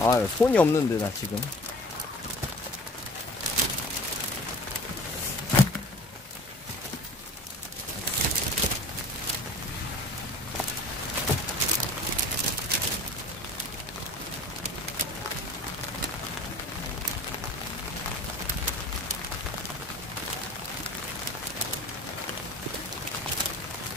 아, 손이 없는데, 나 지금.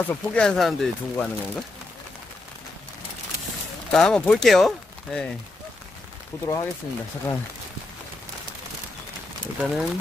뽑아서 포기한 사람들이 두고 가는 건가? 자, 한번 볼게요. 네. 보도록 하겠습니다. 잠깐. 일단은.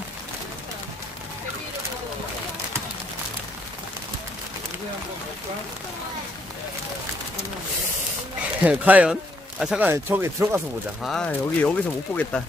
과연? 아, 잠깐, 저기 들어가서 보자. 아, 여기, 여기서 못 보겠다.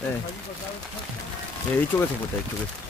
네. 네, 이쪽에서 보자, 이쪽에서.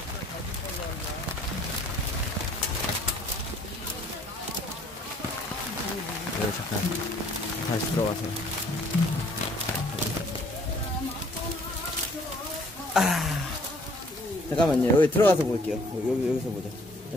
네, 잠깐 다시 들어가서 아. 잠깐만요. 여기 들어가서 볼게요. 여기 여기서 보자.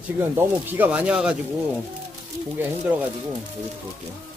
지금 너무 비가 많이 와가지고 보기가 힘들어가지고 여기서 볼게요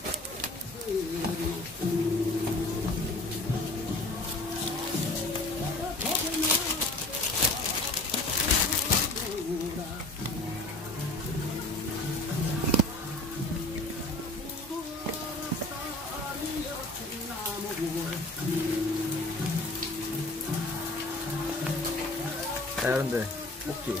뽑기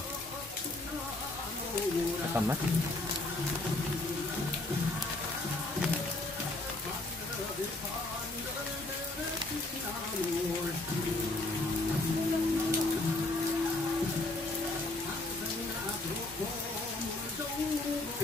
잠깐만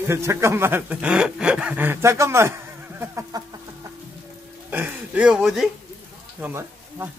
잠깐만 잠깐만 이거 뭐지? 잠깐만 아.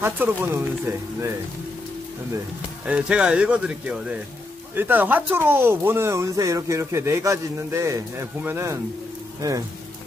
하초로 보는 운세. 네. 네. 네, 제가 읽어드릴게요. 네. 일단 화초로 보는 운세 이렇게 이렇게 네 가지 있는데 네, 보면은 네,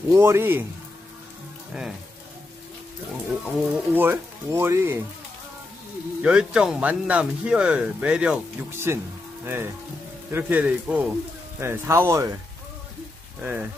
5월이 네, 5, 월 5월이 열정, 만남, 희열, 매력, 육신 네, 이렇게 돼 있고 네, 4월 네,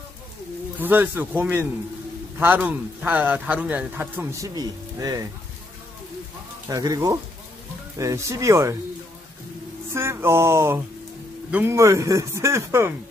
구설수, 고민, 다룸, 다, 다룸이 아니라 다툼, 시비 네. 자, 그리고, 네, 12월. 슬, 어, 눈물, 슬픔,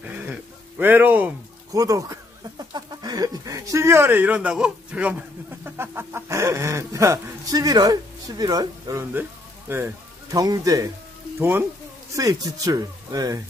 외로움, 고독. 12월에 이런다고? 잠깐만. 자, 11월, 11월, 여러분들. 네, 경제, 돈, 수입, 지출. 네.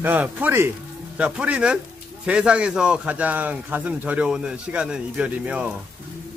자, 풀이. 자, 풀이는 세상에서 가장 가슴 저려오는 시간은 이별이며,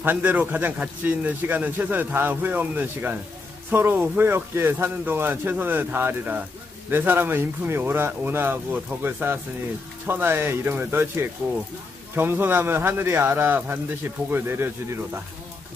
반대로 가장 가치 있는 시간은 최선을 다한 후회 없는 시간. 서로 후회 없게 사는 동안 최선을 다하리라. 내 사람은 인품이 오라, 온화하고 덕을 쌓았으니 천하의 이름을 떨치겠고 겸손함은 하늘이 알아 반드시 복을 내려주리로다.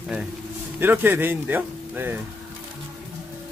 네. 이렇게 돼 있는데요. 네.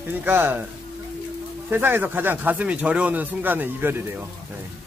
그러니까 세상에서 가장 가슴이 저려오는 순간은 이별이래요. 네.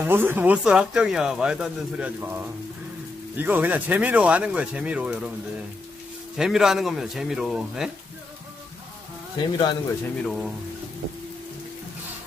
못쏠, 못쏠 확정이야. 말도 안 되는 소리 하지 마. 이거 그냥 재미로 하는 거예요, 재미로, 여러분들. 재미로 하는 겁니다, 재미로. 예? 재미로 하는 거예요, 재미로.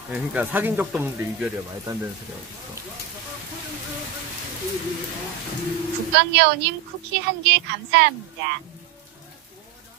예, 그러니까 사귄 적도 없는데 이별이야. 말도 안 되는 소리 하고 있어. 국방여우님 쿠키 한 개 감사합니다.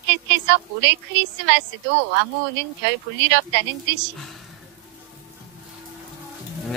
해- 해석 올해 크리스마스도 왕우는 별 볼 일 없다는 뜻이.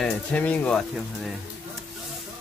네, 재미인 것 같아요. 네.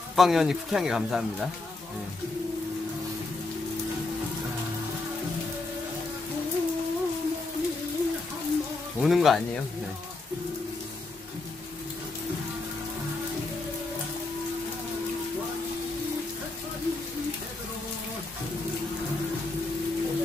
국방위원님 쿠키한 게 감사합니다. 네. 우는 거 아니에요? 네.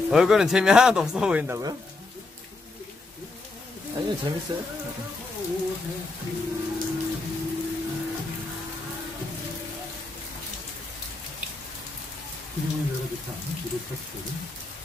얼굴은 재미 하나도 없어 보인다고요? 아니요, 재밌어요. 기록학들은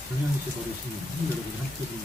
경양시 버릇이는 여러분 함께 듣는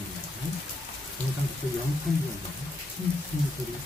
영상 속 영상들과 신신소리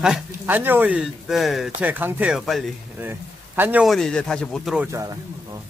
한- 한영훈이 네, 제 강태예요 빨리 네. 한영훈이 이제 다시 못 들어올 줄 알아 어.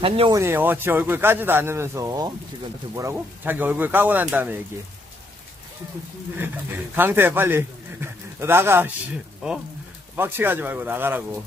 한영훈이 어, 지 얼굴 까지도 않으면서 지금 저 뭐라고? 자기 얼굴 까고 난 다음에 얘기해 강태 빨리 나가 씨. 어? 빡치가지 말고 나가라고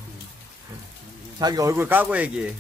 자기 얼굴 까고 얘기해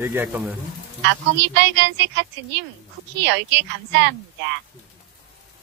얘기할 거면 아콩이 빨간색 하트님 쿠키 10개 감사합니다.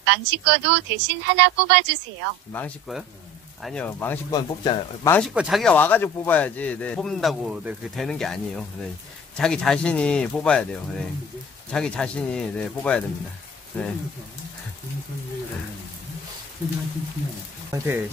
망치꺼도 대신 하나 뽑아주세요. 망식 거요? 아니요, 망식 건 뽑지 않아요. 망식 거 자기가 와가지고 뽑아야지. 네, 뽑는다고 네, 그게 되는 게 아니에요. 네, 자기 자신이 뽑아야 돼요. 네, 자기 자신이 네, 뽑아야 됩니다. 네. 강태.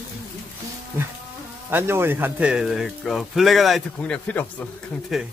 안정원이 강태. 네, 그, 블랙앤나이트 공략 필요 없어. 강태.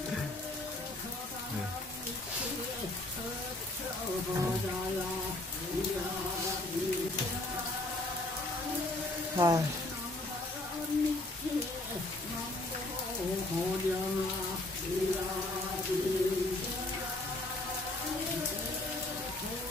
아.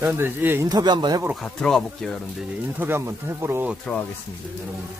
여러분들 이제 인터뷰 한번 해보러 가, 들어가 볼게요 여러분들. 이제 인터뷰 한번 해보러 들어가겠습니다 여러분들.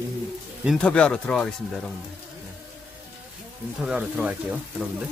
인- 인터뷰하러 들어가겠습니다 여러분들. 네. 인터뷰하러 들어갈게요 여러분들.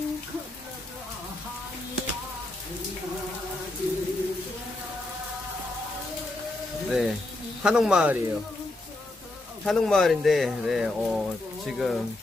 네 한옥마을이에요. 한옥마을인데 네, 어, 지금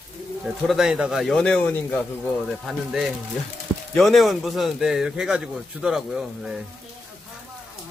네, 돌아다니다가 연애운인가 그거 네, 봤는데 여- 연애운 무슨 네, 이렇게 해가지고 주더라고요. 네.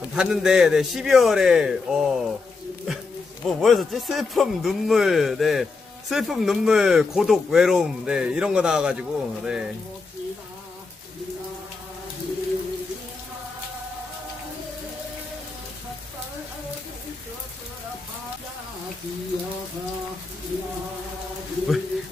봤는데 네, 12월에 어, 뭐 뭐였었지 슬픔 눈물 네 슬픔 눈물 고독 외로움 네 이런 거 나와가지고 네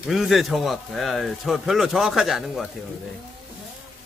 운세 정확. 아, 저 별로 정확하지 않은 것 같아요. 네.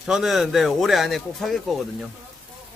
저는 네, 올해 안에 꼭 사귈 거거든요.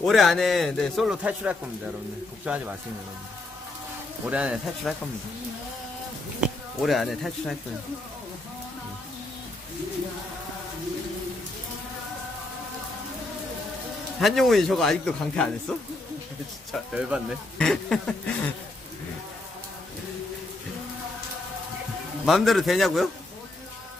올해 안에 네, 솔로 탈출할 겁니다, 여러분들. 걱정하지 마세요, 여러분. 올해 안에 탈출할 겁니다. 올해 안에 탈출할 거예요. 한영훈이 저거 아직도 강퇴 안 했어? 진짜 열받네. 마음대로 되냐고요?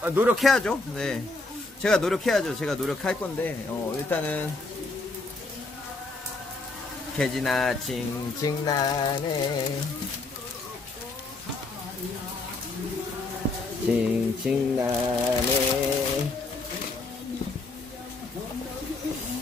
아, 노력해야죠. 네. 제가 노력해야죠. 제가 노력할 건데, 어, 일단은, 개지나 징징 나네. 징징 나네.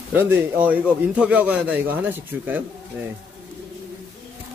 그런데, 어, 이거 인터뷰하고 하다 이거 하나씩 줄까요? 네.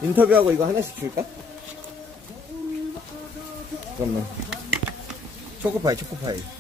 인터뷰하고 이거 하나씩 줄까? 잠깐만. 초코파이, 초코파이.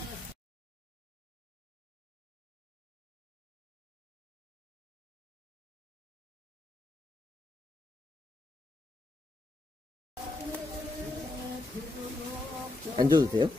앉아도 돼요?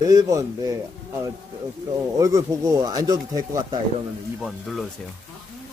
1번, 네. 아, 어, 어, 얼굴 보고 앉아도 될 것 같다 이러면 2번 눌러주세요.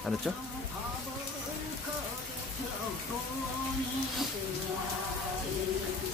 알았죠?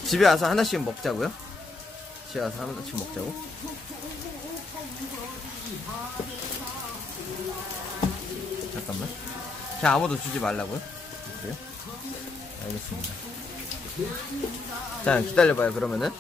집에 와서 하나씩 먹자고요? 집에 와서 하나씩 먹자고? 잠깐만. 그냥 아무도 주지 말라고요? 그래요? 알겠습니다. 자, 기다려봐요, 그러면은.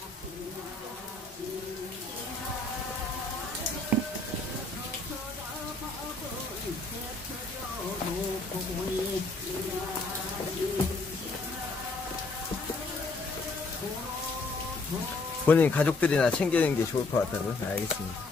본인 가족들이나 챙기는 게 좋을 것 같다고요? 네, 알겠습니다.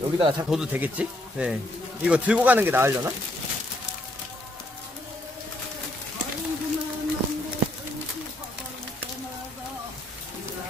여기다가 잘 둬도 되겠지? 네. 이거 들고 가는 게 나으려나?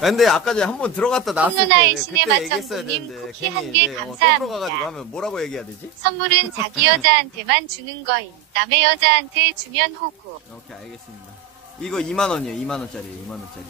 근데 아까 전에 한 번 들어갔다 나왔을 때 신의 되는데 쿠키 한개 네, 어, 또 감사합니다. 들어가가지고 하면 뭐라고 얘기해야 되지? 선물은 자기 여자한테만 주는 거임. 남의 여자한테 주면 호구. 오케이 알겠습니다. 이거 2만 원이에요. 2만 원짜리. 2만 원짜리.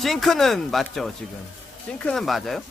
싱크는 맞죠 지금? 싱크는 맞아요?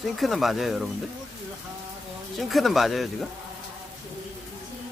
싱크는 맞아요 여러분들? 싱크는 맞아요 지금?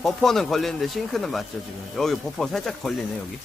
버퍼는 걸리는데 싱크는 맞죠 지금? 여기 버퍼 살짝 걸리네 여기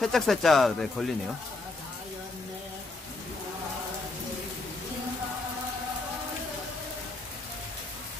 살짝 살짝 네 걸리네요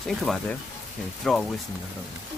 싱크 맞아요? 오케이 들어가 보겠습니다 그러면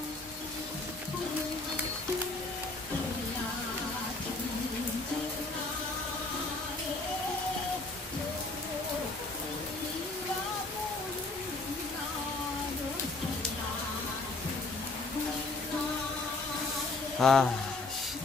아, 씨.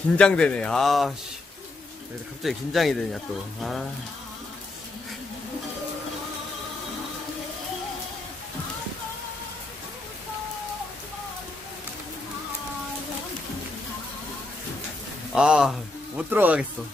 긴장되네. 아, 씨. 왜 갑자기 긴장이 되냐, 또. 아. 아, 못 들어가겠어.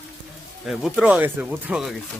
네, 못 들어가겠어요. 못 들어가겠어.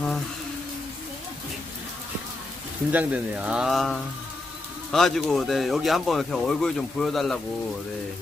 아. 긴장되네. 아. 가가지고 네 여기 한번 이렇게 얼굴 좀 보여달라고 네.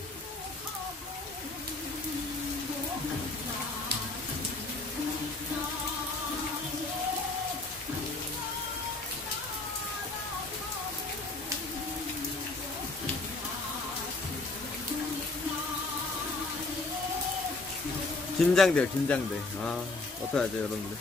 긴장돼요 긴장돼. 아 어떡하죠 여러분들.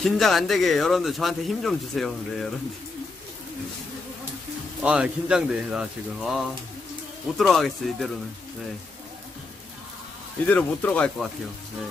긴장 안 되게 여러분들 저한테 힘 좀 주세요 네 여러분들 아 긴장돼 나 지금. 아 못 들어가겠어 이대로는. 네. 이대로 못 들어갈 것 같아요. 네.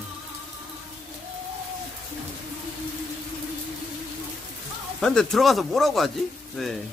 근데 들어가서 뭐라고 하지? 네.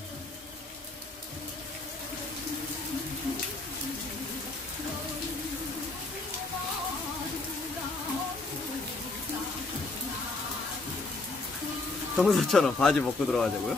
평소처럼 바지 벗고 들어가자고요?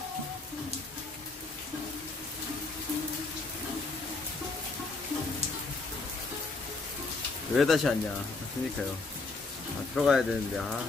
왜 다시 왔냐? 그니까요. 아, 들어가야 되는데, 아.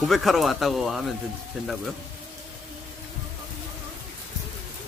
고백하러 왔다고 하면 된, 된다고요?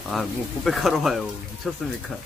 아, 뭐 고백하러 와요. 미쳤습니까?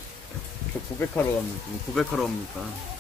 저 고백하러 갑니까? 뭐 고백하러 옵니까?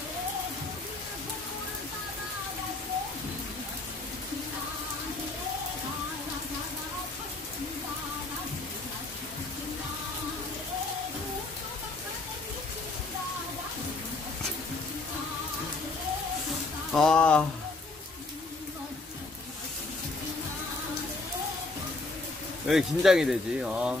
긴장이 되지. 아.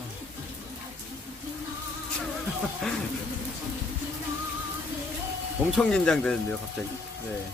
엄청 긴장되는데요, 갑자기. 네.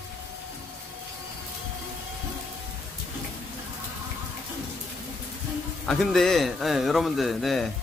아 근데 네, 여러분들 네.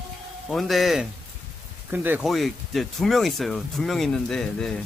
어, 근데 근데 거기 이제 두 명 있어요. 두 명 있는데 네.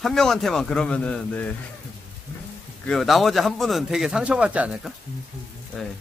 한 명한테만 그러면은 네. 그 나머지 한 분은 되게 상처받지 않을까? 네.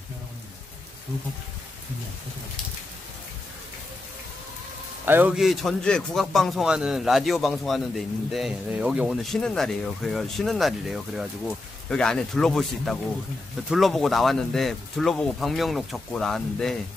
아 여기 전주에 국악 방송하는 라디오 방송하는 데 있는데 네, 여기 오늘 쉬는 날이에요. 그래 쉬는 날이래요. 그래가지고 여기 안에 둘러볼 수 있다고 둘러보고 나왔는데 둘러보고 방명록 적고 나왔는데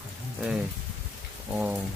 네, 어,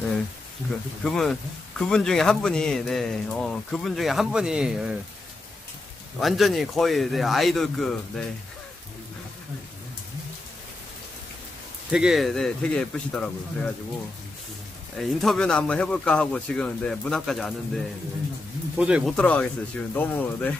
네, 그, 그분 그분 중에 한 분이 네, 어, 그분 중에 한 분이 네, 완전히 거의 네, 아이돌급 네. 되게 네, 되게 예쁘시더라고요. 그래가지고 예, 네, 인터뷰는 한번 해볼까 하고 지금 네, 문학까지 왔는데 네, 도저히 못 들어가겠어요. 지금 너무 네,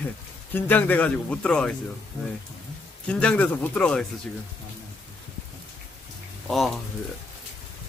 긴장돼가지고 못 들어가겠어요. 네, 긴장돼서 못 들어가겠어 지금. 아 네.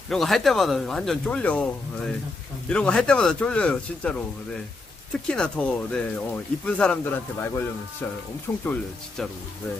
이런 거 할 때마다 완전 쫄려. 네, 이런 거 할 때마다 쫄려요 진짜로. 네. 특히나 더, 네, 어, 이쁜 사람들한테 말 걸려면 진짜 엄청 쫄려요, 진짜로. 네.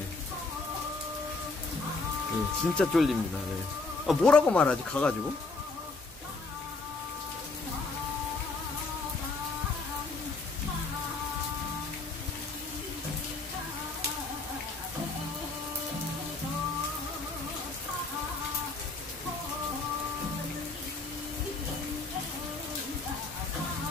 예, 진짜 쫄립니다. 네. 아, 뭐라고 말하지? 가가지고?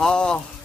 아.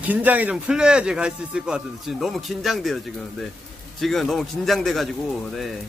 긴장이 좀 풀려야지 갈 수 있을 것 같은데 지금 너무 긴장돼요 지금 네 지금 너무 긴장돼가지고 네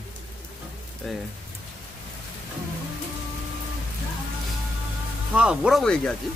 네. 아 뭐라고 얘기하지?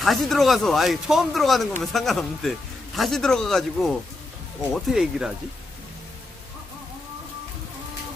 다시 들어가서 아예 처음 들어가는 거면 상관없는데 다시 들어가가지고 어, 어떻게 얘기를 하지?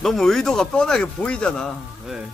너무 의도가 뻔하게 보이잖아. 네.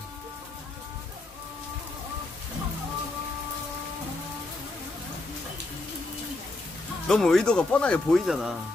너무 의도가 뻔하게 보이잖아.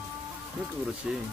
그러니까 그렇지.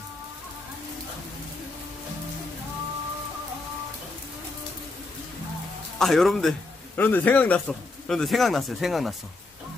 아 여러분들, 여러분들 생각났어. 여러분들 생각났어요. 생각났어.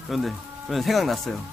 여러분들, 여러분들 생각났어요.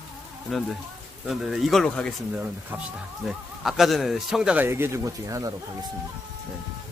여러분들, 여러분들 네, 이걸로 가겠습니다. 여러분들 갑시다. 네, 아까 전에 시청자가 얘기해준 것 중에 하나로 가겠습니다. 네.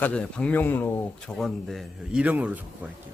아까 전에 박명록 적었는데 이름으로 적고 할게요.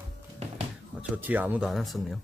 아, 저 뒤에 아무도 안 왔었네요.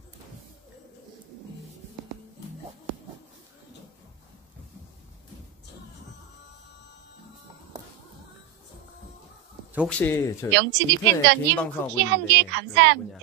저 혹시 저 명치리 팬더님 쿠키 한개 그 감사합니다.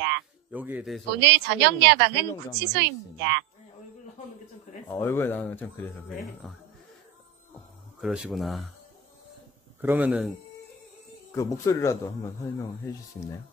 여기에 대해서 오늘 저녁 야방은 구치소입니다. 아, 얼굴에 나오는 게좀 그래서 그래요? 네. 아, 그러시구나. 그러면은 그 목소리라도 한번 설명해 주실 수 있나요?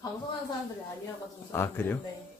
방송하는 사람들이 아니어가지고. 아, 그래요? 네.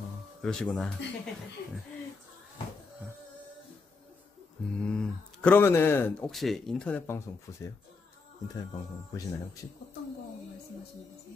어, 그러시구나. 네. 음, 그러면은 혹시 인터넷 방송 보세요? 인터넷 방송 보시나요 혹시? 어떤 거 말씀하시는 거세요?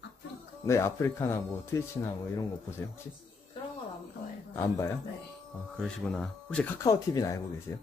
아프리카? 네, 아프리카나 뭐 트위치나 뭐 이런 거 보세요 혹시? 그런 건 안 봐요. 안 봐요? 네. 아, 그러시구나. 혹시 카카오 TV는 알고 계세요?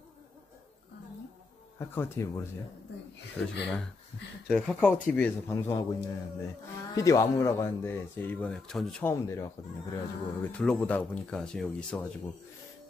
카카오 TV 모르세요? 네. 그러시구나. 저희 카카오 TV에서 방송하고 있는 네, PD 와무라고 하는데 제 이번에 전주 처음 내려왔거든요. 그래가지고 여기 둘러보다 보니까 지금 여기 있어가지고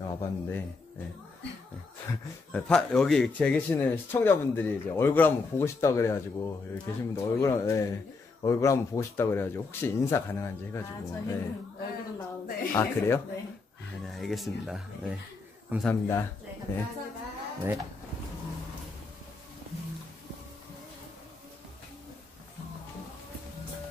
와봤는데 네. 네. 파- 여기 제 계시는 시청자분들이 이제 얼굴 한번 보고 싶다 그래가지고 여기 계신 분들 얼굴 한번 예. 네, 얼굴 한번 보고 싶다 그래가지고 혹시 인사 가능한지 해가지고 네. 얼굴은 나오는데. 아 그래요? 네. 아, 네, 알겠습니다. 네. 감사합니다. 네. 네. 네.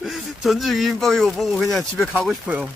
전주 비빔밥 이거 보고 그냥 집에 가고 싶어요.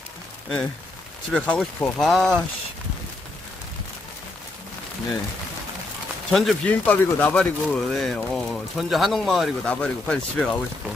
예. 집에 가고 싶어. 아, 씨. 네. 전주 비빔밥이고 나발이고, 네, 어, 전주 한옥마을이고 나발이고, 빨리 집에 가고 싶어.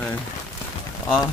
네. 아.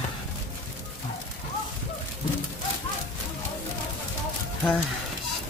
아, 씨.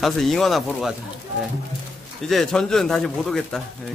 가서 잉어나 보러 가자. 네. 이제 전주는 다시 못 오겠다. 네.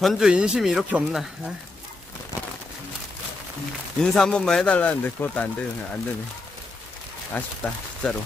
전주 인심이 이렇게 없나. 아. 인사 한 번만 해달라는데 그것도 안 되네. 안 되네. 아쉽다, 진짜로.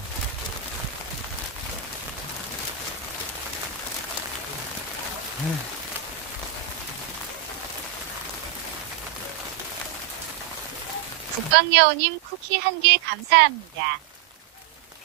국방여우님 쿠키 한 개 감사합니다.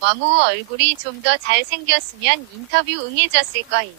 워무 얼굴이 좀 더 잘생겼으면 인터뷰 응해졌을 거임.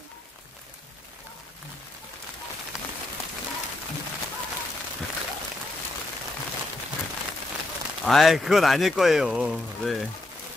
아이, 그건 아닐 거예요. 네.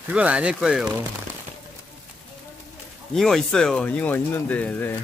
그건 아닐 거예요. 잉어 있어요. 잉어 있는데, 네.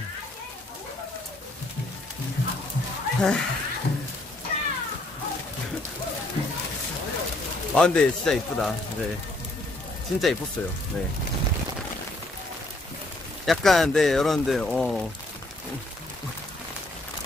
아, 근데 진짜 이쁘다. 네. 진짜 이뻤어요. 네. 약간, 네, 여러분들, 어.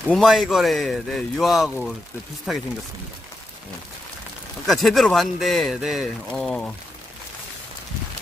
오마이걸에, 네, 유아하고 네, 비슷하게 생겼습니다. 그러니까 제대로 봤는데, 네, 어,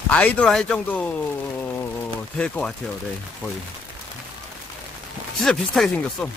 아이돌 할 정도 될 것 같아요, 네, 거의. 진짜 비슷하게 생겼어.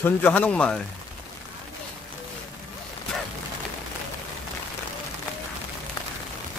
전주 한옥마을.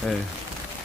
네.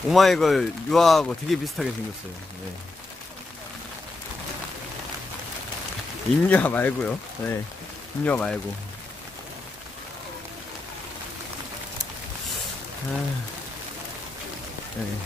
오마이걸 유아하고 되게 비슷하게 생겼어요. 네. 임유아 말고요. 네. 임유아 말고. 아, 네.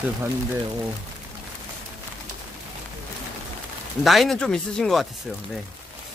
제가 봤는데, 오. 나이는 좀 있으신 것 같았어요. 네.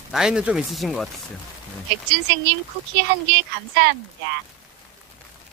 나이는 좀 있으신 것 같았어요. 백준생님 쿠키 한 개 감사합니다.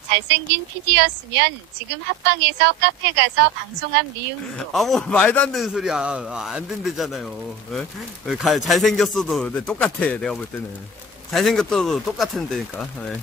잘생긴 PD였으면 지금 합방에서 카페 가서 방송함 리응으로. 아, 뭐, 말도 안 되는 소리야. 아, 안 된대잖아요. 예? 예, 가- 잘생겼어도, 네, 똑같아. 내가 볼 때는. 잘생겼어도 똑같은 데니까. 네.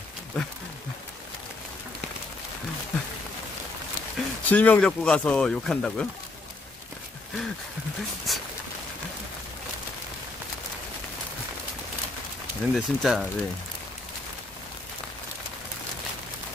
실명 적고 가서 욕한다고요? 근데 진짜, 네.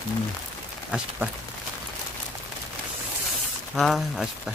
음, 아쉽다. 아, 아쉽다.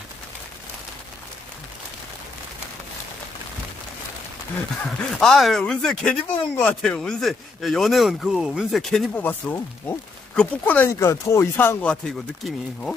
아, 운세 괜히 뽑은 것 같아요. 운세, 야, 연애운 그거 운세 괜히 뽑았어. 어? 그거 뽑고 나니까 더 이상한 것 같아, 이거 느낌이. 어?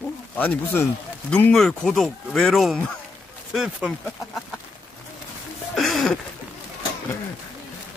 어? 아니, 무슨 눈물, 고독, 외로움, 슬픔.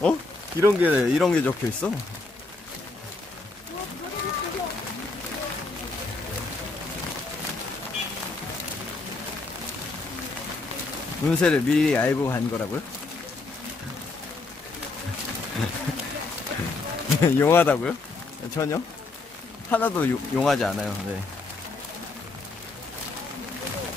어? 이런 게, 이런 게 적혀 있어? 운세를 미리 알고 간 거라고요? 용하다고요? 전혀? 하나도 요- 용하지 않아요, 네.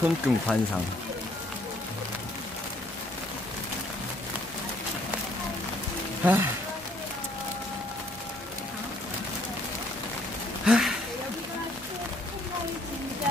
손금 관상. 하. 하.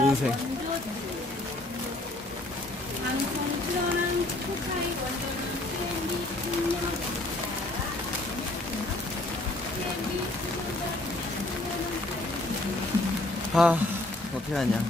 인생. 아, 어떻게 하냐.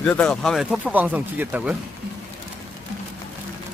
이러다가 밤에 터프 방송 키겠다고요?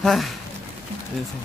하, 인생.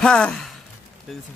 하, 인생.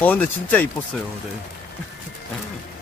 어, 근데 진짜 이뻤어요, 네.